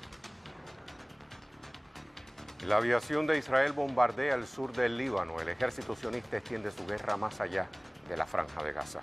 La aviación de Israel bombardea el sur del Líbano. El ejército sionista extiende su guerra más allá de la franja de Gaza.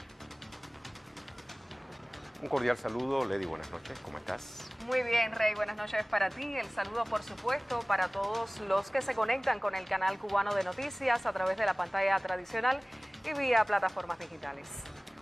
Un cordial saludo, Lady, buenas noches, ¿cómo estás? Muy bien, Rey, buenas noches para ti. El saludo, por supuesto, para todos los que se conectan con el canal cubano de noticias a través de la pantalla tradicional y vía plataformas digitales.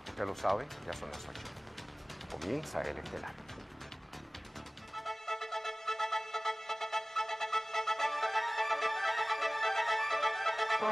Usted lo sabe, ya son las 8. Comienza el estelar. Con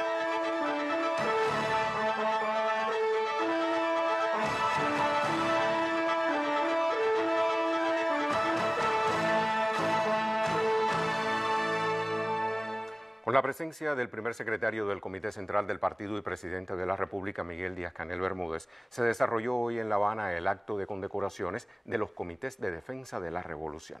la presencia del primer secretario del Comité Central del Partido y presidente de la República, Miguel Díaz Canel Bermúdez, se desarrolló hoy en La Habana el acto de condecoraciones de los comités de defensa de la revolución.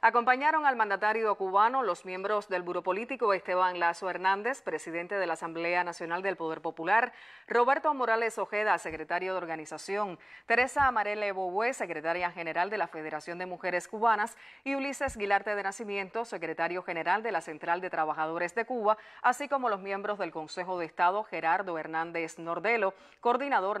Acompañaron al mandatario cubano los miembros del Buró Político Esteban Lazo Hernández, presidente de la Asamblea Nacional del Poder Popular, Roberto Morales Ojeda, secretario de Organización, Teresa Amarele Bobué, secretaria general de la Federación de Mujeres Cubanas, y Ulises Guilarte de Nacimiento, secretario general de la Central de Trabajadores de Cuba, así como los miembros del Consejo de Estado Gerardo Hernández Nordelo, coordinador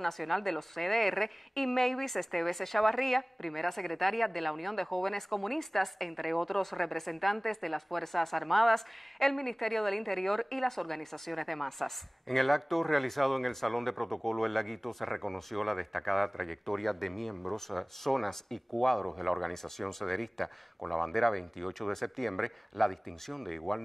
nacional de los CDR, y Mavis Esteves Echavarría, primera secretaria de la Unión de Jóvenes Comunistas, entre otros representantes de las Fuerzas Armadas, el Ministerio del Interior y las organizaciones de masas. En el acto realizado en el Salón de Protocolo El Laguito se reconoció la destacada trayectoria de miembros, eh, zonas y cuadros de la organización cederista con la bandera 28 de septiembre, la distinción de igual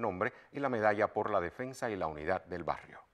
nombre y la medalla por la defensa y la unidad del barrio.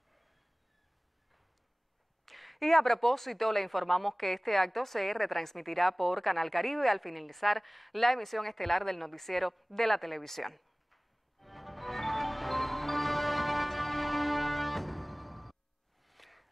Y a propósito, le informamos que este acto se retransmitirá por Canal Caribe al finalizar la emisión estelar del noticiero de la televisión.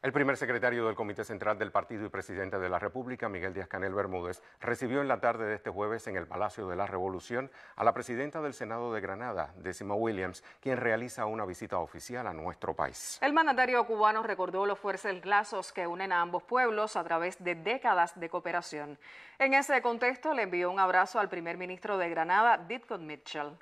El primer secretario del Comité Central del Partido y presidente de la República, Miguel Díaz Canel Bermúdez, recibió en la tarde de este jueves en el Palacio de la Revolución a la presidenta del Senado de Granada, Décima Williams, quien realiza una visita oficial a nuestro país. El mandatario cubano recordó los fuertes lazos que unen a ambos pueblos a través de décadas de cooperación. En ese contexto, le envió un abrazo al primer ministro de Granada, Ditko Mitchell.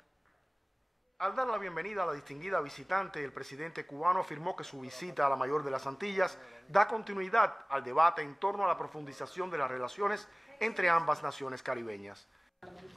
Al dar la bienvenida a la distinguida visitante, el presidente cubano afirmó que su visita a la mayor de las Antillas da continuidad al debate en torno a la profundización de las relaciones entre ambas naciones caribeñas.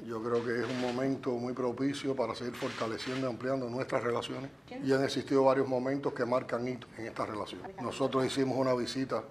Yo creo que es un momento muy propicio para seguir fortaleciendo y ampliando nuestras relaciones y han existido varios momentos que marcan hito en esta relación. Nosotros hicimos una visita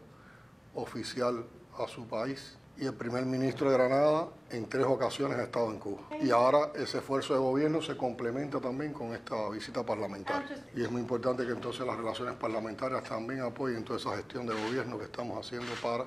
oficial a su país y el primer ministro de Granada en tres ocasiones ha estado en Cuba. Y ahora ese esfuerzo de gobierno se complementa también con esta visita parlamentaria. Y es muy importante que entonces las relaciones parlamentarias también apoyen toda esa gestión de gobierno que estamos haciendo para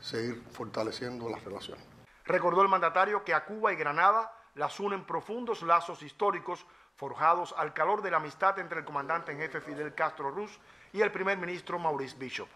seguir fortaleciendo las relaciones. Recordó el mandatario que a Cuba y Granada las unen profundos lazos históricos forjados al calor de la amistad entre el comandante en jefe Fidel Castro Ruz y el primer ministro Maurice Bishop.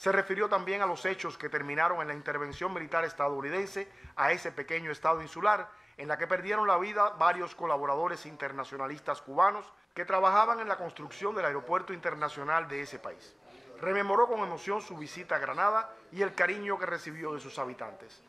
Se refirió también a los hechos que terminaron en la intervención militar estadounidense a ese pequeño estado insular, en la que perdieron la vida varios colaboradores internacionalistas cubanos que trabajaban en la construcción del aeropuerto internacional de ese país. Rememoró con emoción su visita a Granada y el cariño que recibió de sus habitantes.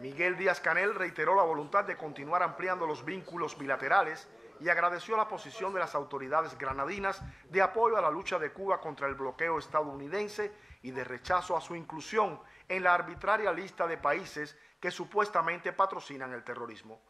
Miguel Díaz Canel reiteró la voluntad de continuar ampliando los vínculos bilaterales y agradeció la posición de las autoridades granadinas de apoyo a la lucha de Cuba contra el bloqueo estadounidense y de rechazo a su inclusión en la arbitraria lista de países que supuestamente patrocinan el terrorismo.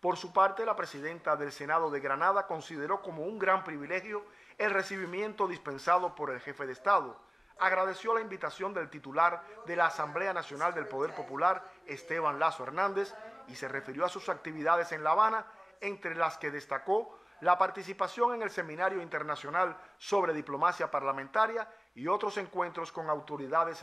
Por su parte, la presidenta del Senado de Granada consideró como un gran privilegio el recibimiento dispensado por el jefe de Estado. Agradeció la invitación del titular de la Asamblea Nacional del Poder Popular, Esteban Lazo Hernández, y se refirió a sus actividades en La Habana, entre las que destacó la participación en el Seminario Internacional sobre Diplomacia Parlamentaria y otros encuentros con autoridades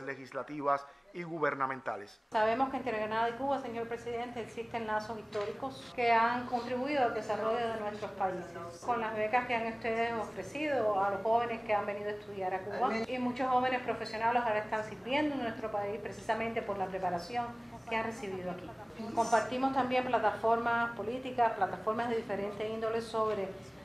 legislativas y gubernamentales. Sabemos que entre Granada y Cuba, señor presidente, existen lazos históricos que han contribuido al desarrollo de nuestros países. Con las becas que han ustedes ofrecido a los jóvenes que han venido a estudiar a Cuba y muchos jóvenes profesionales ahora están sirviendo en nuestro país precisamente por la preparación que han recibido aquí. Compartimos también plataformas políticas, plataformas de diferentes índoles sobre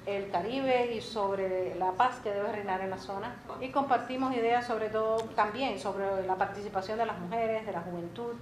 el Caribe y sobre la paz que debe reinar en la zona. Y compartimos ideas sobre todo también sobre la participación de las mujeres, de la juventud.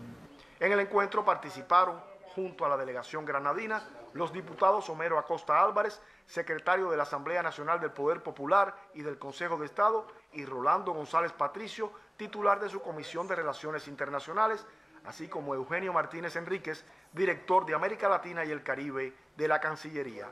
En el encuentro participaron, junto a la delegación granadina, los diputados Homero Acosta Álvarez, secretario de la Asamblea Nacional del Poder Popular y del Consejo de Estado, y Rolando González Patricio, titular de su Comisión de Relaciones Internacionales, así como Eugenio Martínez Enríquez, director de América Latina y el Caribe de la Cancillería.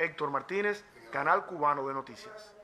Héctor Martínez, Canal Cubano de Noticias.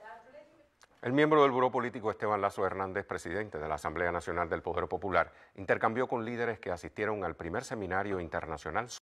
El miembro del Buró Político Esteban Lazo Hernández, presidente de la Asamblea Nacional del Poder Popular, intercambió con líderes que asistieron al primer seminario internacional